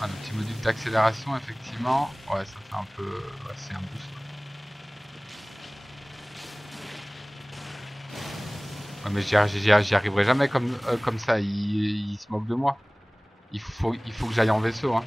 Le petit module d'accélération, effectivement. Ouais, ça fait un peu... Ouais, c'est un boost. Ouais, mais j'y arriverai jamais comme, euh, comme ça. Il, se moque de moi. Il faut, il faut que j'aille en vaisseau. Hein.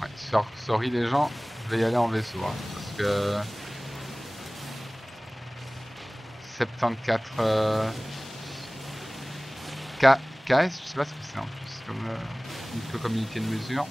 Ouais, sorry les gens, je vais y aller en vaisseau. Hein, parce que... 74... Euh... Je sais pas ce que c'est en plus, comme euh, comme unité de mesure.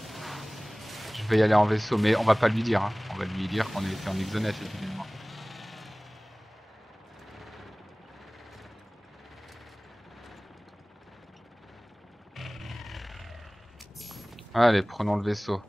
Je vais y aller en vaisseau, mais on va pas lui dire, hein. on va lui dire qu'on était en exonette évidemment. Allez, prenons le vaisseau.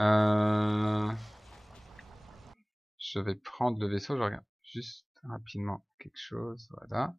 Euh... Je vais prendre le vaisseau, je regarde juste rapidement quelque chose, voilà.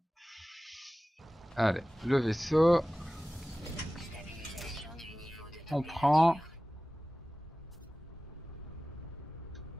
Allez, le vaisseau. On prend.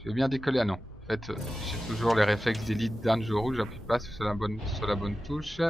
Je vais bien décoller? Ah non. En fait, j'ai toujours les réflexes d'élite d'un jeu rouge. J'appuie pas sur la bonne, sur la bonne touche.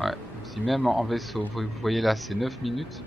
Ouais. Si même en vaisseau, vous voyez là, c'est 9 minutes.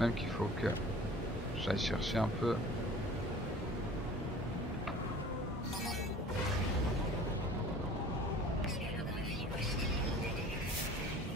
Même qu'il faut que j'aille chercher un peu.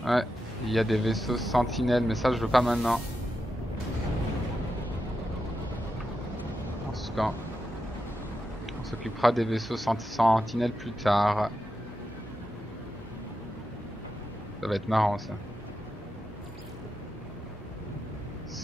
Ouais, il y a des vaisseaux sentinelles, mais ça je veux pas maintenant. En cas, on s'occupera des vaisseaux sentinelles plus tard. Ça va être marrant ça.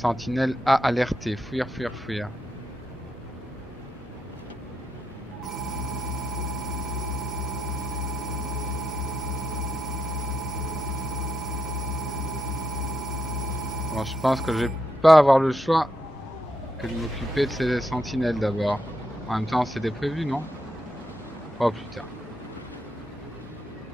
Sentinelle A alerté. Fuir, fuir, fuir. Bon, je pense que je vais pas avoir le choix que de m'occuper de ces sentinelles d'abord. En même temps, c'était prévu, non? Oh putain.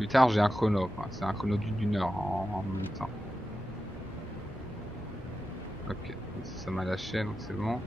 Plus tard, j'ai un chrono. C'est un chrono d'une heure en, même temps. Ok, ça m'a lâché donc c'est bon.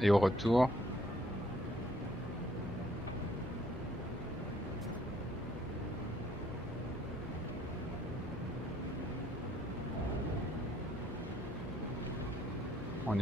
Et au retour,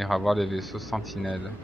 on voir les vaisseaux sentinelles.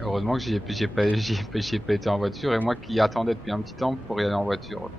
heureusement que j'y ai, pas, pas été en voiture et moi qui attendais depuis un petit temps pour y aller en voiture.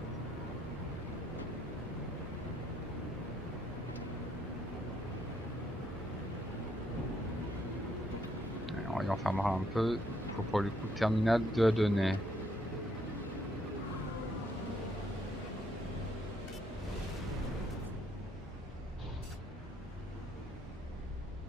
on y enfermera un peu pour, pour le coup terminal de données.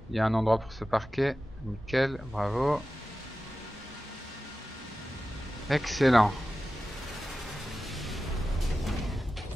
Il y a un endroit pour se parquer. Nickel, bravo. Excellent.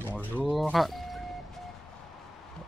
Bonjour.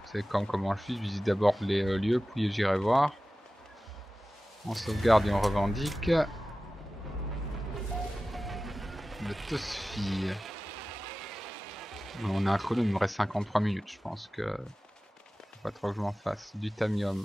C'est comme comment je suis, je visite d'abord les euh, lieux, puis j'irai voir. On sauvegarde et on revendique. Le Tosfi. On a un chrono, il me reste 53 minutes, je pense que... Pas trop que je m'en fasse. Du tamium.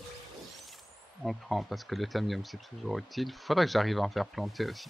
On prend parce que le tamium c'est toujours utile. Faudrait que j'arrive à en faire planter aussi.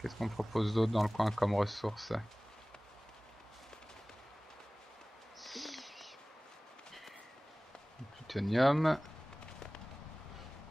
Qu'est-ce qu'on propose d'autre dans le coin comme ressource? Plutonium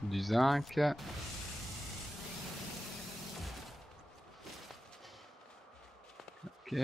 du zinc. Ok.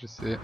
Je sais.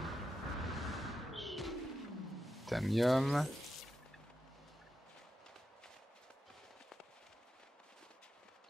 Tamium.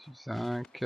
du 5.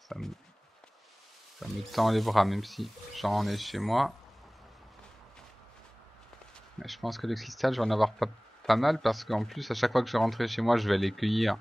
Ça me... tend les bras même si j'en ai chez moi. Mais je pense que le cristal je vais en avoir pas, mal parce qu'en plus à chaque fois que je rentrer chez moi je vais aller cueillir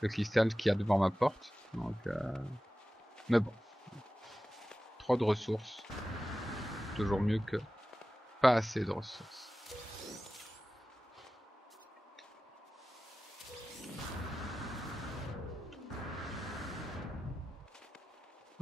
le cristal qui a devant ma porte. Donc, euh... Mais bon. Trop de ressources. Toujours mieux que pas assez de ressources.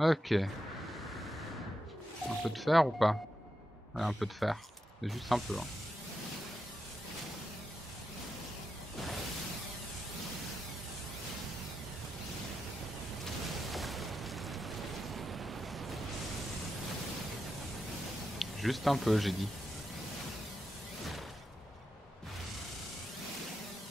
Ok. Un peu de fer ou pas? Un peu de fer. Juste un peu. Hein. Juste un peu, j'ai dit.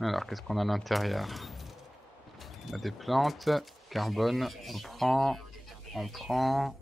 Alors, qu'est-ce qu'on a à l'intérieur? Des plantes, carbone, on prend, on prend.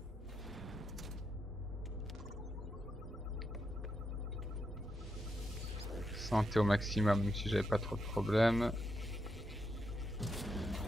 Santé au maximum, même si j'avais pas trop de problèmes.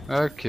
Ok.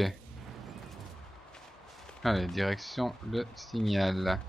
Allez, direction le signal.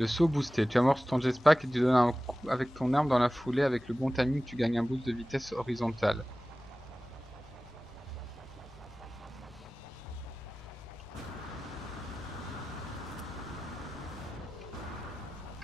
Le saut boosté. Tu amorces ton jetpack et tu donnes un coup avec ton arme dans la foulée. Avec le bon timing, tu gagnes un boost de vitesse horizontale.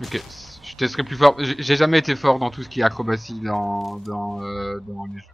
Ok, je testerai plus fort. J'ai jamais été fort dans tout ce qui est acrobatie dans, dans, euh, dans les jeux.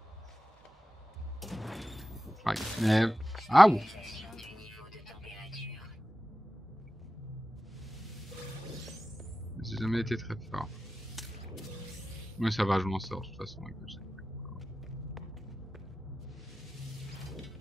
Ouais, mais... Ah, ouh J'ai jamais été très fort. Mais ça va, je m'en sors de toute façon le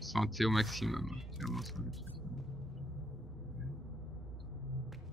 Santé au maximum.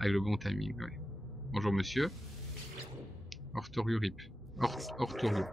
Avec le bon timing, ouais. Bonjour monsieur. Ortorio RIP. Ortorio.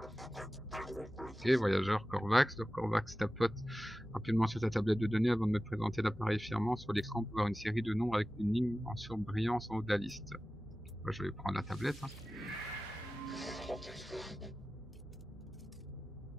Ok, voyageur Corvax. Donc Corvax tapote rapidement sur ta tablette de données avant de me présenter l'appareil fièrement sur l'écran pour voir une série de nombres avec une ligne en surbrillance en haut de la liste bah, je vais prendre la tablette. Hein.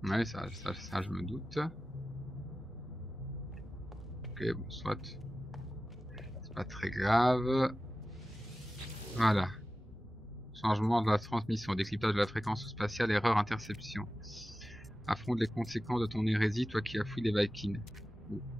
Ouais, ça, ça, ça, je me doute. Ok, bon, soit. C'est pas très grave. Voilà. Changement de la transmission, décryptage de la fréquence spatiale, erreur, interception. Affronte les conséquences de ton hérésie, toi qui as fouillé les Vikings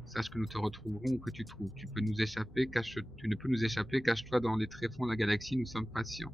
sache que nous te retrouverons où que tu trouves. Tu peux nous échapper, cache, tu ne peux nous échapper, cache-toi dans les tréfonds de la galaxie, nous sommes patients.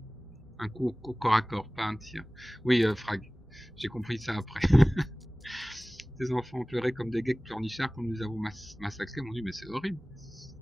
Un coup au corps à corps, pas un tir. Oui, euh, Frag. J'ai compris ça après. Tes enfants ont pleuré comme des geeks pleurnichards quand nous avons massacrés. Mon dieu, mais c'est horrible.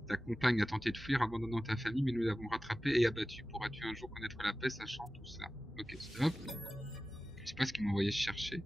Ta compagne a tenté de fuir, abandonnant ta famille, mais nous l'avons rattrapé et abattu. Pourras-tu un jour connaître la paix, sachant tout cela Ok, stop. Je sais pas ce qu'il m'a envoyé chercher.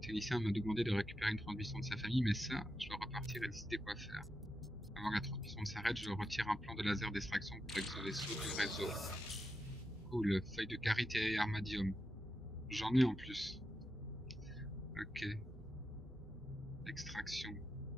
Technicien m'a demandé de récupérer une transmission de sa famille, mais ça, je dois repartir et décider quoi faire. Avant que la transmission s'arrête, je retire un plan de laser d'extraction pour ce vaisseau du réseau. Cool, feuille de carité et armadium. J'en ai en plus. Ok. Extraction.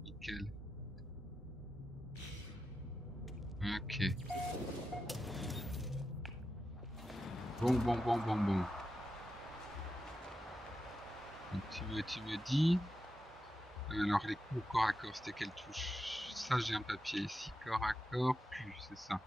Nickel. Ok. Bon, bon, bon, bon, bon. Tu, me, tu me dis... Alors les coups corps à corps, c'était quelle touche? Ça j'ai un papier ici. Corps à corps, Q, c'est ça.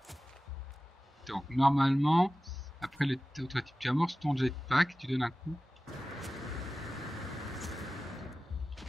Donc normalement, après le type, tu amorces ton jetpack, tu donnes un coup.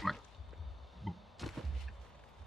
Ouais. Bon.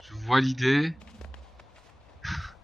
Je vois l'idée.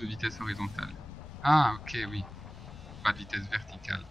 de vitesse horizontale. Ah, ok, oui. Pas de vitesse verticale.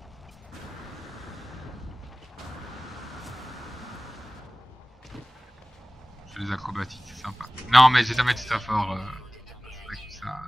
Je fais les acrobatiques, c'est sympa. Non, mais j'ai jamais dit ça fort. Euh, c'est ça...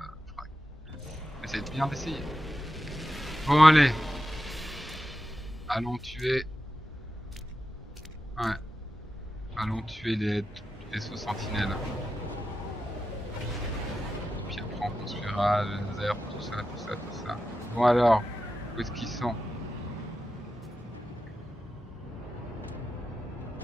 Essayez de bien d'essayer. Bon, allez. Allons tuer... Ouais. Allons tuer les vaisseaux sentinelles on construira le laser, tout ça, tout ça, tout ça. Bon alors, où est-ce qu'ils sont?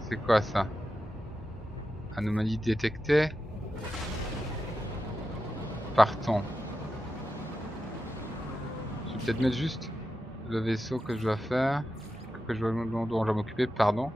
C'est quoi ça? Anomalie détectée Partons. Je vais peut-être mettre juste le vaisseau que je dois faire, que je dois, m'occuper, pardon.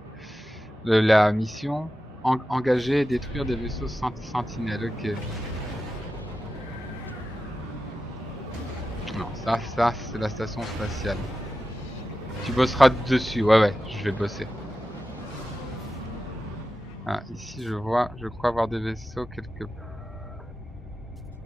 De la mission engager et détruire des vaisseaux sentinelles, ok. Non, ça, ça, c'est la station spatiale. Tu bosseras dessus, ouais, ouais, je vais bosser. Ah, ici, je vois, je crois avoir des vaisseaux quelque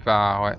part, ouais.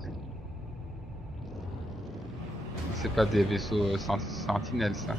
C'est pas des vaisseaux sentinelles, ça.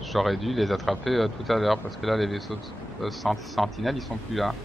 J'aurais dû les attraper euh, tout à l'heure parce que là les vaisseaux euh, sentinelles ils sont plus là.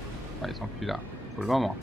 ils sont plus là pour le moment.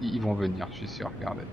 Ils vont venir, je suis sûr, regardez.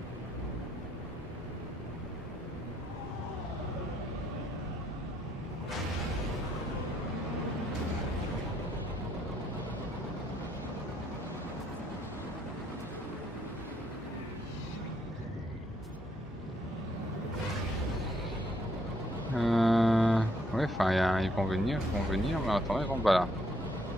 Ils vont venir, ils vont venir, mais attendez, ils vont pas là.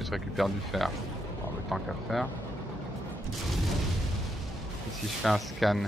Et je récupère du fer. Bon, le temps qu'à faire. Et si je fais un scan?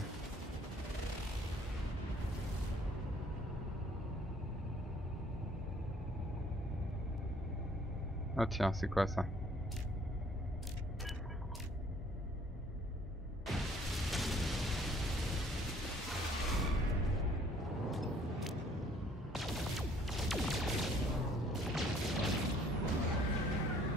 Ah tiens, c'est quoi ça?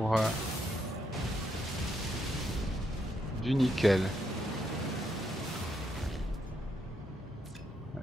Euh, du nickel.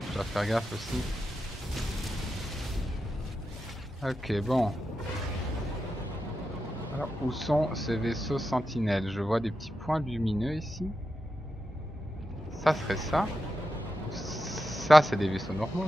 Je dois faire gaffe aussi. Ok, bon. Alors, où sont ces vaisseaux sentinelles? Je vois des petits points lumineux ici. Ça serait ça. Ça, c'est des vaisseaux normaux,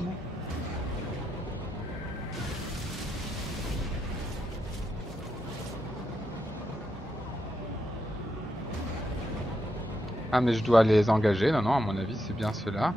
Ah mais je dois les engager, non non à mon avis c'est bien cela.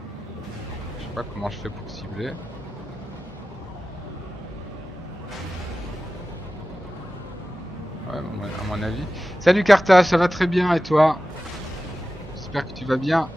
Je sais pas comment je fais pour cibler. Ouais, à mon avis. Salut Carthage, ça va très bien et toi? J'espère que tu vas bien.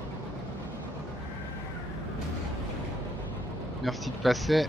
Merci de passer.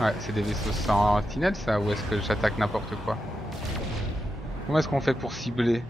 Ouais, c'est des vaisseaux sentinelles ça ou est-ce que j'attaque n'importe quoi? Comment est-ce qu'on fait pour cibler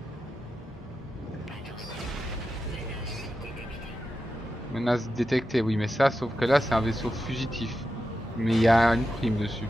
Menace détectée, oui mais ça, sauf que là c'est un vaisseau fugitif. Mais il y a une prime dessus.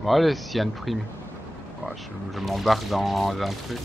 Bon allez, s'il y a une prime. je m'embarque dans un truc.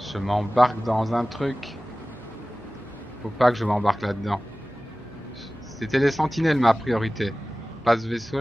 Je m'embarque dans un truc. Faut pas que je m'embarque là-dedans. C'était les sentinelles ma priorité. Pas ce vaisseau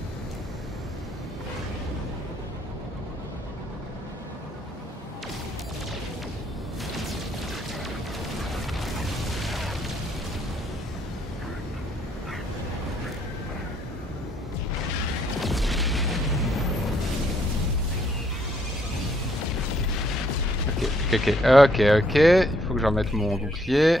ok, ok, ok, il faut que j'en mette mon bouclier.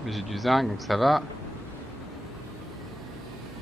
J'ai du zinc, donc ça va.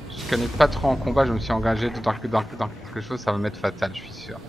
Je connais pas trop en combat, je me suis engagé dans, dans, dans quelque chose, ça va m'être fatal, je suis sûr.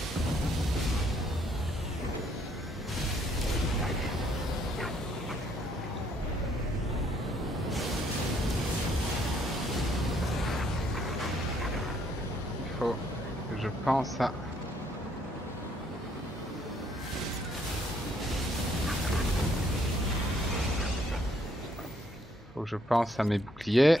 Pense à mes boucliers.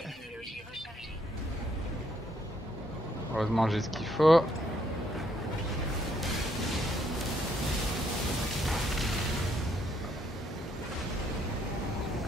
Heureusement j'ai ce qu'il faut.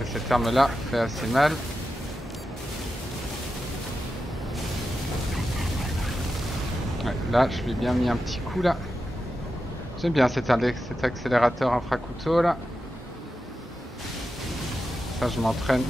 Cette arme là fait assez mal. là, je lui ai bien mis un petit coup là. J'aime bien cet, cet accélérateur infracouteau là. Ça, je m'entraîne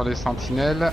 les sentinelles.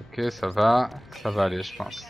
Ok, ça va. Ça va aller, je pense.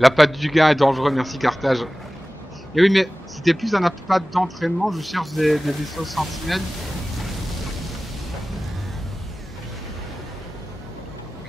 La patte du gars est dangereux, merci Carthage. Et oui, mais c'était plus un patte d'entraînement. Je cherche des, vaisseaux sentinelles.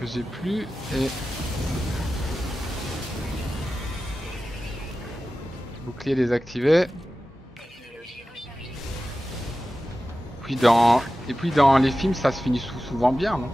j'ai plus et bouclier désactivé puis dans et puis dans les films ça se finit souvent bien non?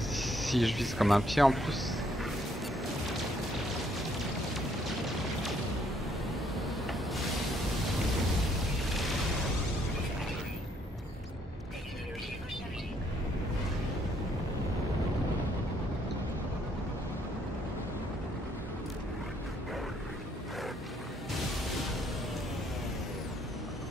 Si je vise comme un pied en plus.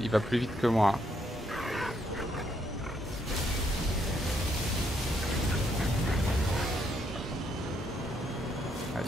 Il va plus vite que moi.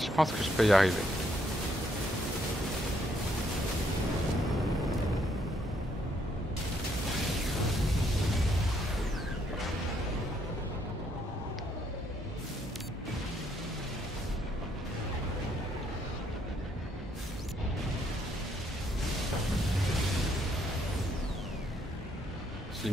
Je pense que je peux y arriver.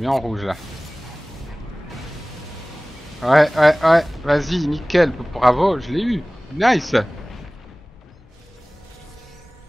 En rouge là. Ouais, ouais, ouais, vas-y, nickel, bravo, je l'ai eu. Nice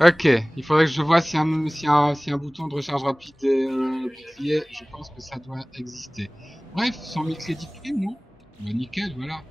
Ok, il faudrait que je vois si un, si un, si un bouton de recharge rapide est euh, je pense que ça doit exister. Bref, 100 000 crédits non? Bah nickel, voilà.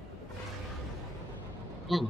Oh.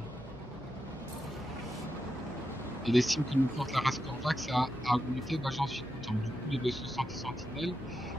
Et l'estime que nous porte la race Corvax a, a augmenté, bah j'en suis content. Du coup, les vaisseaux sentinelles,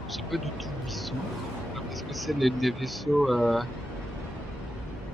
je sais pas du tout où ils sont. Est-ce que c'est les, vaisseaux... Euh...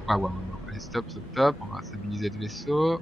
Ouais, ouais, ouais, stop, stop, stop, on va stabiliser le vaisseau.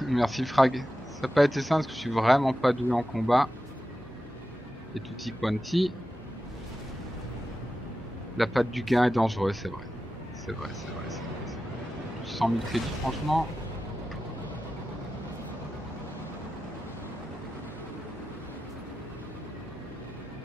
Merci Frag. Ça n'a pas été simple parce que je suis vraiment pas doué en combat. Et tutti quanti. La patte du gain est dangereuse, c'est vrai. C'est vrai, c'est vrai, c'est vrai. 100 000 crédits, franchement.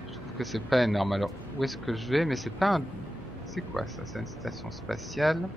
Je trouve que c'est pas énorme. Alors, où est-ce que je vais? Mais c'est pas un... C'est quoi ça? C'est une station spatiale.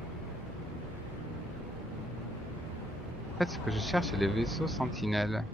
fait, ce que je cherche, c'est les vaisseaux sentinelles.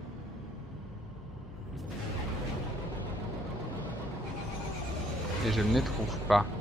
Et je ne les trouve pas.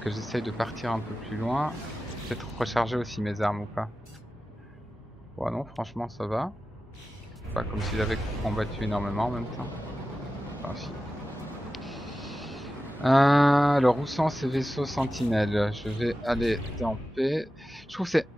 Que j'essaye de partir un peu plus loin. Peut-être recharger aussi mes armes ou pas. Bon non, franchement ça va. Pas comme si j'avais combattu énormément en même temps. Euh, alors où sont ces vaisseaux sentinelles? Je vais aller dans paix. Je trouve c'est...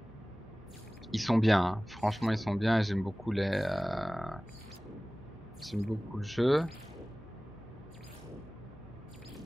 Ils sont bien, hein. franchement ils sont bien et j'aime beaucoup les... Euh... J'aime beaucoup le jeu.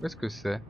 Où est-ce que c'est?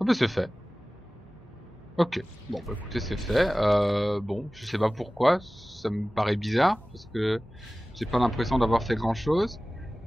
Ah bah c'est fait. Ok, bon bah écoutez c'est fait. Euh, bon, je sais pas pourquoi, ça me paraît bizarre parce que j'ai pas l'impression d'avoir fait grand chose.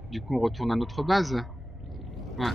Du coup on retourne à notre base. Ouais.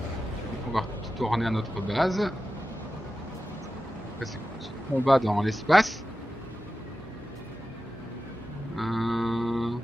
on va tourner à notre base. Après, c'est ce combat dans l'espace? Euh...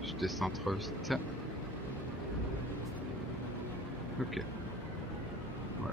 Je vite. Ok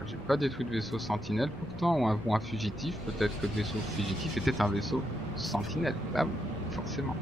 j'ai pas détruit de vaisseau sentinelle pourtant, ou un, un fugitif. Peut-être que le vaisseau fugitif était un vaisseau sentinelle. Ah forcément.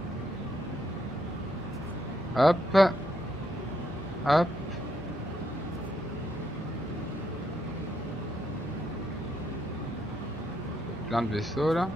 Hop. Hop. Plein de vaisseaux là.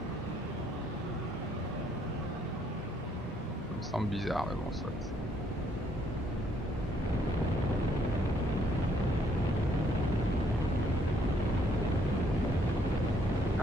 Ça me semble bizarre, mais bon, soit.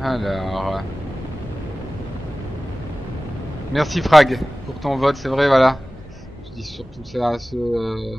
Alors... Merci Frag pour ton vote, c'est vrai, voilà. Je dis surtout ça à ceux... Euh,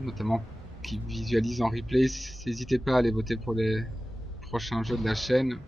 notamment qui visualisent en replay. N'hésitez pas à aller voter pour les prochains jeux de la chaîne.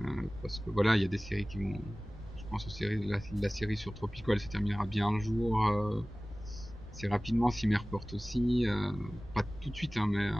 Euh, parce que voilà, il y a des séries qui vont... Je pense aux la, série sur Tropico, elle se terminera bien un jour. Euh, rapidement si mes reporte aussi. Euh, pas tout de suite, hein, mais... Euh,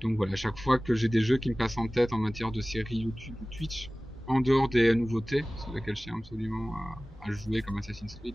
donc voilà, chaque fois que j'ai des jeux qui me passent en tête en matière de série YouTube ou Twitch, en dehors des nouveautés, sur lesquelles je tiens absolument à, jouer comme Assassin's Creed,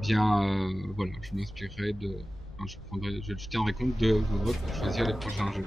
bien euh, voilà, je m'inspirerai de... je, prendrai, je, tiendrai compte de vos votes pour choisir les prochains jeux.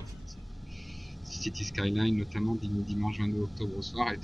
City Skyline, notamment dimanche 22 octobre au soir, avait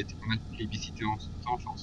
été pas mal plébiscité en son temps, enfin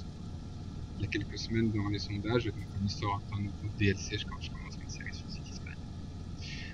il y a quelques semaines dans les sondages, donc une histoire d'un nouveau DLC quand je commence une série sur Skyline.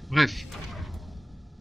Bref,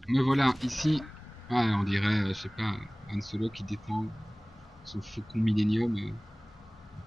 me voilà ici, ah, on dirait, euh, je sais pas, Han Solo qui détend son faucon Millennium euh,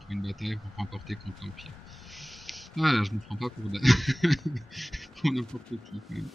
pour une bataille pour remporter contre l'Empire. Voilà, je me prends pas pour, pour n'importe qui. Même.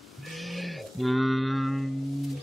Euh...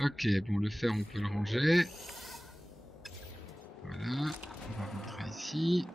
Ok, bon, le fer, on peut le ranger. Voilà, on va rentrer ici.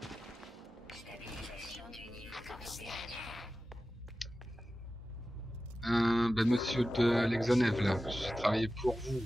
Euh, ben monsieur de l'Exonev là, j'ai travaillé pour vous.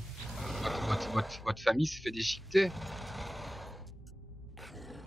Votre, famille s'est fait déchiqueter.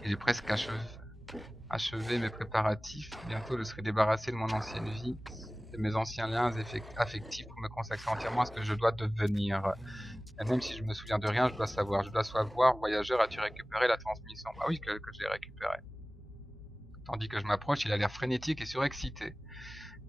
Est presque achever mes préparatifs. Bientôt, je serai débarrassé de mon ancienne vie, mes anciens liens affectifs pour me consacrer entièrement à ce que je dois devenir. Et même si je me souviens de rien, je dois savoir. Je dois savoir, voyageur, as-tu récupéré la transmission? Ah oui, que, je l'ai récupéré. Tandis que je m'approche, il a l'air frénétique et surexcité.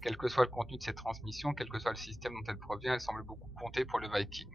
Quel que soit le contenu de cette transmission, quel que soit le système dont elle provient, elle semble beaucoup compter pour le Viking.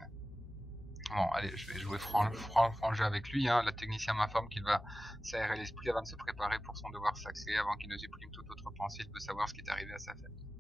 Bon, allez, je vais jouer franc, franc, avec lui. Hein. La technicien m'informe qu'il va s'aérer l'esprit avant de se préparer pour son devoir sacré, avant qu'il ne supprime toute autre pensée. Il veut savoir ce qui est arrivé à sa famille.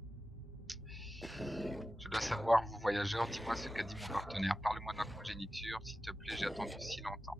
Je dois savoir, vous voyageurs, dis-moi ce qu'a dit mon partenaire. Parle-moi de ma progéniture, s'il te plaît, j'ai attendu si longtemps.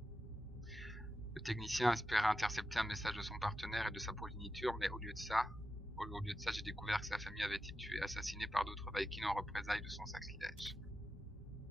Le technicien espérait intercepter un message de son partenaire et de sa progéniture, mais au lieu de ça, au lieu de ça, j'ai découvert que sa famille avait été tuée, assassinée par d'autres Vikings en représailles de son sacrilège.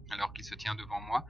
Alors qu'il se tient devant moi,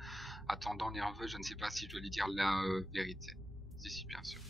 attendant nerveux, je ne sais pas si je dois lui dire la euh, vérité. Si, si, bien sûr.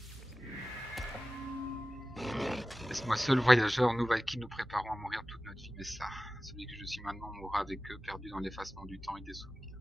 Laisse-moi seul voyageur, nous Vikings nous préparons à mourir toute notre vie, mais ça, celui que je suis maintenant mourra avec eux, perdu dans l'effacement du temps et des souvenirs.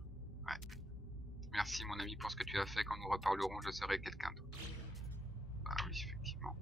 Merci mon ami pour ce que tu as fait, quand nous reparlerons, je serai quelqu'un d'autre. Bah oui, effectivement.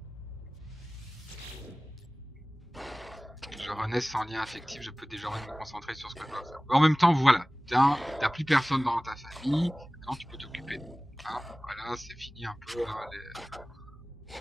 Je renais sans lien affectif, je peux désormais me concentrer sur ce que je dois faire. Mais en même temps, voilà, t'as plus personne dans ta famille, maintenant tu peux t'occuper de hein, voilà, c'est fini un peu, hein.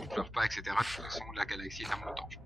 Pleure pas, etc. De toute façon, la galaxie est à mon danger.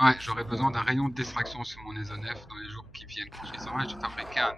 Ouais, j'aurais besoin d'un rayon de distraction sur mon Exonef dans les jours qui viennent. Je serai je fabriquer un,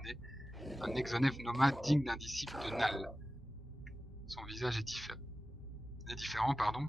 un Exonef nomade digne d'un disciple de Nal. Son visage est, différent. est différent, pardon.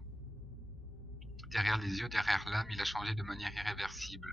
Derrière les yeux, derrière l'âme, il a changé de manière irréversible.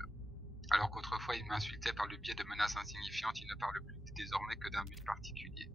Alors qu'autrefois il m'insultait par le biais de menaces insignifiantes, il ne parle plus désormais que d'un but particulier.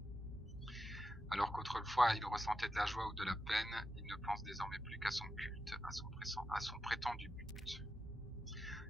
Alors qu'autrefois il ressentait de la joie ou de la peine, il ne pense désormais plus qu'à son culte, à son, prétendu but.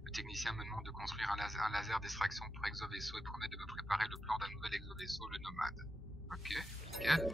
Le technicien me demande de construire un laser, d'extraction pour exovaisseau et promet de me préparer le plan d'un nouvel exovaisseau, le Nomade. Ok, nickel.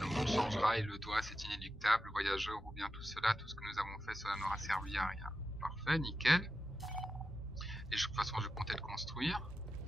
Le monde changera et le doigt, c'est inéluctable, voyageur ou bien tout cela, tout ce que nous avons fait, cela n'aura servi à rien. Parfait, nickel. Et de toute façon, je comptais le construire.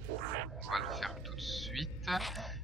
On va le faire tout de suite.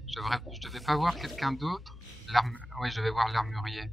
Je devrais, devais pas voir quelqu'un d'autre. Oui, je vais voir l'armurier.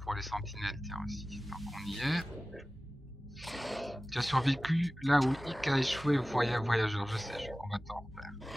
Pour les sentinelles, tiens aussi, tant qu'on y est. Tu as survécu là où Ika a échoué, voyageur, je sais, je suis combattant.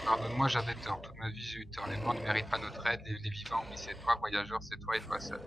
Pardonne-moi, j'avais tort, toute ma vie j'ai eu tort. Les morts ne méritent pas notre aide, les, vivants, oui c'est toi, voyageur, c'est toi et toi seul.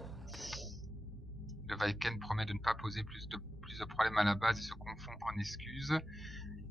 Le Viken promet de ne pas poser plus de, plus de problèmes à la base et se confond en excuses,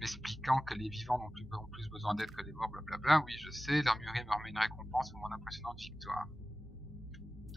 m'expliquant que les vivants n'ont plus, besoin d'aide que les morts, blablabla. Oui, je sais, l'armurier me remet une récompense pour mon impressionnante victoire.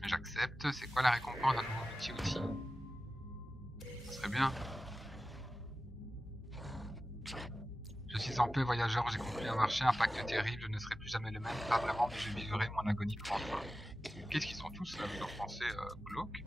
J'accepte. C'est quoi la récompense d'un nouveau outil-outil Ça serait bien. Je suis en paix voyageur, j'ai conclu un marché, un pacte terrible, je ne serai plus jamais le même, pas vraiment, mais je vivrai mon agonie enfin. Qu'est-ce qu'ils sont tous là, leur pensée euh, glauque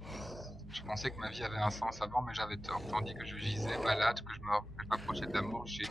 Je pensais que ma vie avait un sens avant, mais j'avais tort, tandis que je gisais malade, que je m'approchais de la mort, j'ai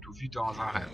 tout vu dans un rêve.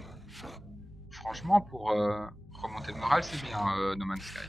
Franchement, pour euh, remonter le moral, c'est bien euh, No Man's Sky.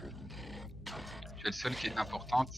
Tu es le seul qui est importante.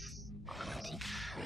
merci.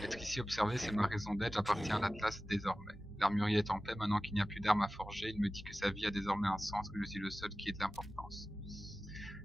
Être ici observé, c'est ma raison d'être, j'appartiens à l'Atlas désormais. L'armurier est en paix, maintenant qu'il n'y a plus d'armes à forger, il me dit que sa vie a désormais un sens, que je suis le seul qui ait de l'importance.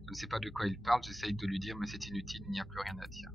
Je ne sais pas de quoi il parle, j'essaye de lui dire, mais c'est inutile, il n'y a plus rien à dire.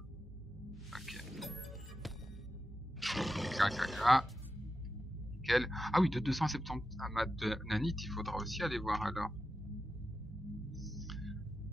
Ok. Nickel. Ah oui, de 270 amas de nanites, il faudra aussi aller voir alors.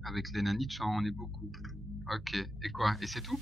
Avec les nanites, j'en ai beaucoup. Ok, et quoi? Et c'est tout?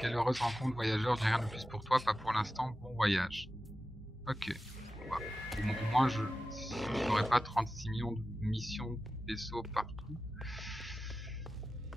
Quelle heureuse rencontre voyageur, j'ai rien de plus pour toi, pas pour l'instant, bon voyage. Ok. Bah, au moins, je n'aurais pas 36 millions de missions de vaisseaux partout.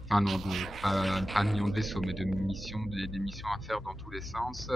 Enfin non, pas, pas millions de vaisseaux, mais de missions, des, missions à faire dans tous les sens.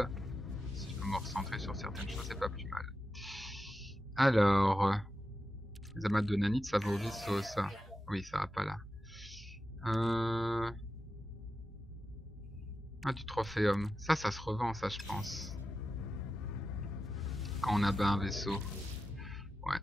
Si je peux me recentrer sur certaines choses, c'est pas plus mal. Alors, les amas de nanite, ça va au vaisseau, ça. Oui, ça va pas là. Euh... Ah, du trophéum. Ça, ça se revend, ça, je pense. Quand on abat un vaisseau. Ouais.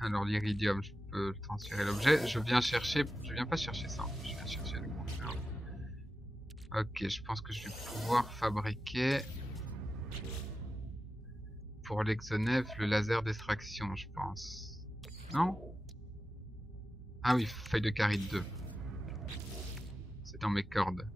Alors, l'iridium, je peux transférer l'objet. Je viens chercher... Je viens pas chercher ça. Je viens chercher le contraire. Ok, je pense que je vais pouvoir fabriquer... Pour l'exonef, le laser d'extraction, je pense. Non? Ah oui, feuille de carite 2 dans mes cordes.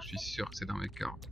Je suis sûr que c'est dans mes cordes.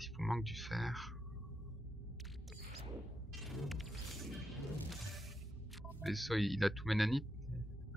Il vous manque du fer? Le vaisseau, il a tout ménanite.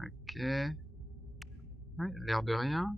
Ok. l'air de rien.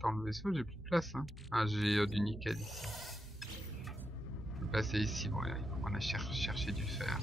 Dans le vaisseau, j'ai plus de place. Hein. Ah, j'ai euh, du nickel ici. Je vais passer ici. Bon, on a cherché du fer.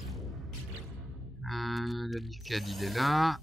Euh, le il est là.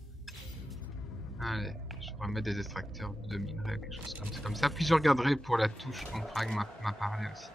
Allez, je vais remettre des extracteurs de minerais, quelque chose comme ça. Puis je regarderai pour la touche dont Frag m'a parlé aussi.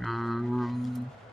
Euh...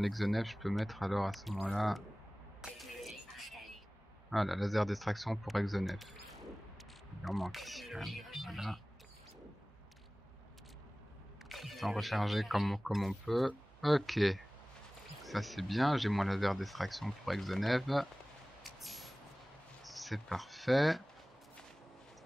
dans je peux mettre alors à ce moment-là. Ah, la laser d'extraction pour exonef. Il en manque ici quand même. Voilà. Recharger comme, comme on peut. Ok. Ça c'est bien. J'ai mon laser d'extraction pour exonef. C'est parfait.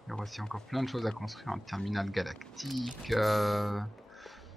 Il y aura aussi encore plein de choses à construire. Un terminal galactique. Euh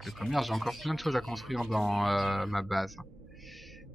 j'ai encore plein de choses à construire dans euh, ma base.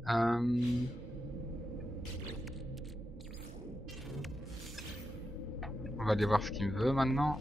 Euh, on va aller voir ce qu'il me veut maintenant.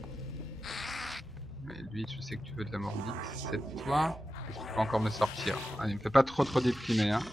Mais lui, je sais que tu veux de la mordite, c'est toi. Tu peux encore me sortir. Allez, me fait pas trop trop déprimer. Hein.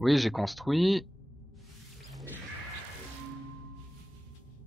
Oui, j'ai construit.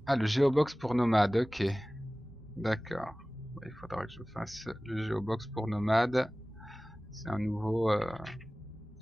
Ah, le géobox pour nomade, ok. D'accord il faudra que je fasse le géobox pour nomade. C'est un nouveau, euh,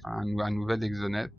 un, nouvel exonet.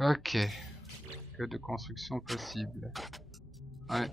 Ok. Que de construction possible. Ouais.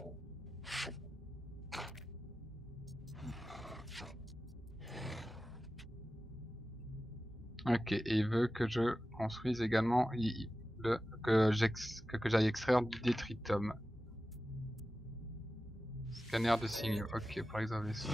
Ok, et il veut que je construise également le, que j'aille extraire du détritum. Scanner de. Ok, pour exemple ça.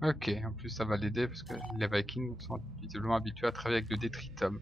Ok, en plus ça va l'aider parce que les Vikings sont visiblement habitués à travailler avec le détritum.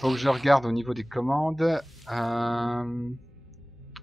Que je regarde au niveau des commandes. Euh,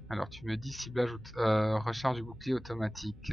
alors tu me dis ciblage, euh, recharge du bouclier automatique.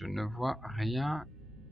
Je ne vois rien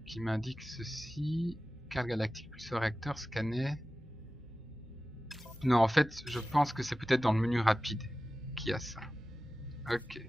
qui m'indique ceci. Carte galactique plus réacteur scanner. Non, en fait, je pense que c'est peut-être dans le menu rapide qu'il y a ça. Ok.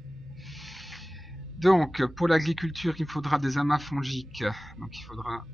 Donc, pour l'agriculture, il faudra des amas fongiques. Donc, il faudra...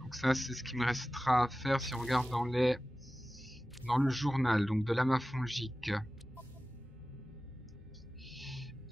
Donc ça, c'est ce qui me restera à faire si on regarde dans les... Dans le journal, donc de l'amas fongique.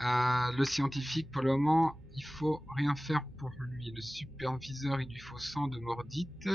Euh, le scientifique, pour le moment, il faut rien faire pour lui. Le superviseur, il lui faut 100 de mordite.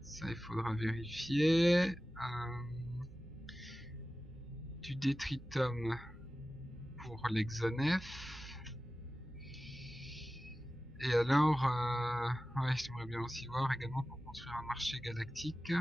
Ça, il faudra vérifier. Euh, du détritum pour l'exonef. Et alors, euh, ouais, j'aimerais bien aussi voir également pour construire un marché galactique.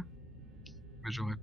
Mais j'aurais...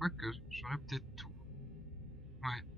Ouais, que j'aurais peut-être tout. Ouais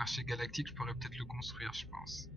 marché galactique, je pourrais peut-être le construire, je pense.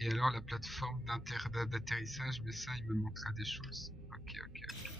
Et alors la plateforme d'atterrissage, mais ça, il me manquera des choses. Ok, ok, ok.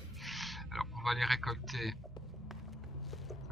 Alors, on va les récolter.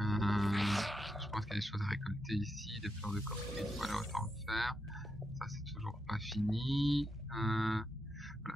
Euh, je pense qu'il y a des choses à récolter ici, des fleurs de coffret, voilà, autant le faire. Ça, c'est toujours pas fini. Euh.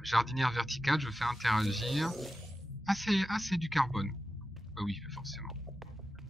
Jardinière verticale, je fais interagir. Ah, c'est ah, du carbone. Bah oui, forcément.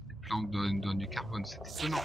Les plantes donnent du carbone, c'est étonnant.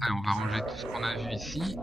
Allez, on va ranger tout ce qu'on a vu ici.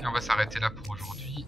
Et on va s'arrêter là pour aujourd'hui.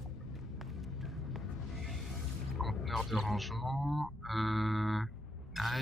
Conteneur de rangement. Euh,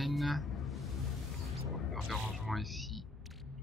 9. Conteneur de rangement ici.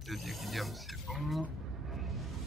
Le diridium, c'est bon.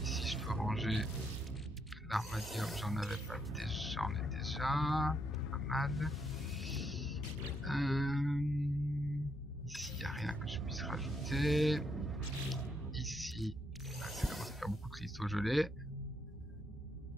Ici, je peux ranger l'armadium. J'en avais pas déjà. J'en ai déjà. Pas mal. Euh, ici, il n'y a rien que je puisse rajouter. Gelés.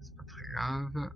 C'est pas très grave.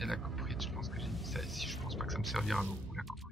Et la coprite, je pense que j'ai mis ça ici. Je pense pas que ça me servira beaucoup la coprite.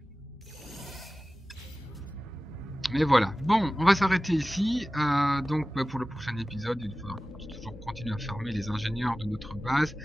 Mais voilà. Bon, on va s'arrêter ici. Euh, donc bah, pour le prochain épisode, il faudra toujours continuer à former les ingénieurs de notre base.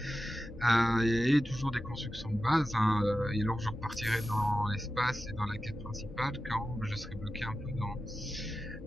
Euh, et toujours des constructions de base. Hein. Euh, et alors je repartirai dans l'espace et dans la quête principale quand je serai bloqué un peu dans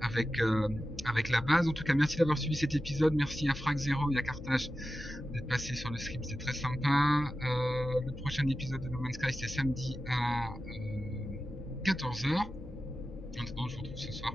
avec avec la base. En tout cas, merci d'avoir suivi cet épisode. Merci à Frag0 et à Cartage d'être passé sur le stream, c'est très sympa. le prochain épisode de No Man's Sky, c'est samedi à 14h. Maintenant, je vous retrouve ce soir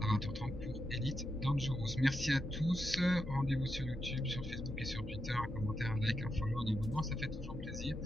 à 20h30 pour Elite Dangerous. Merci à tous. Rendez-vous sur YouTube, sur Facebook et sur Twitter. Un commentaire, un like, un follow, un abonnement, ça fait toujours plaisir.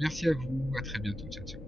Merci à vous. À très bientôt. Ciao, ciao.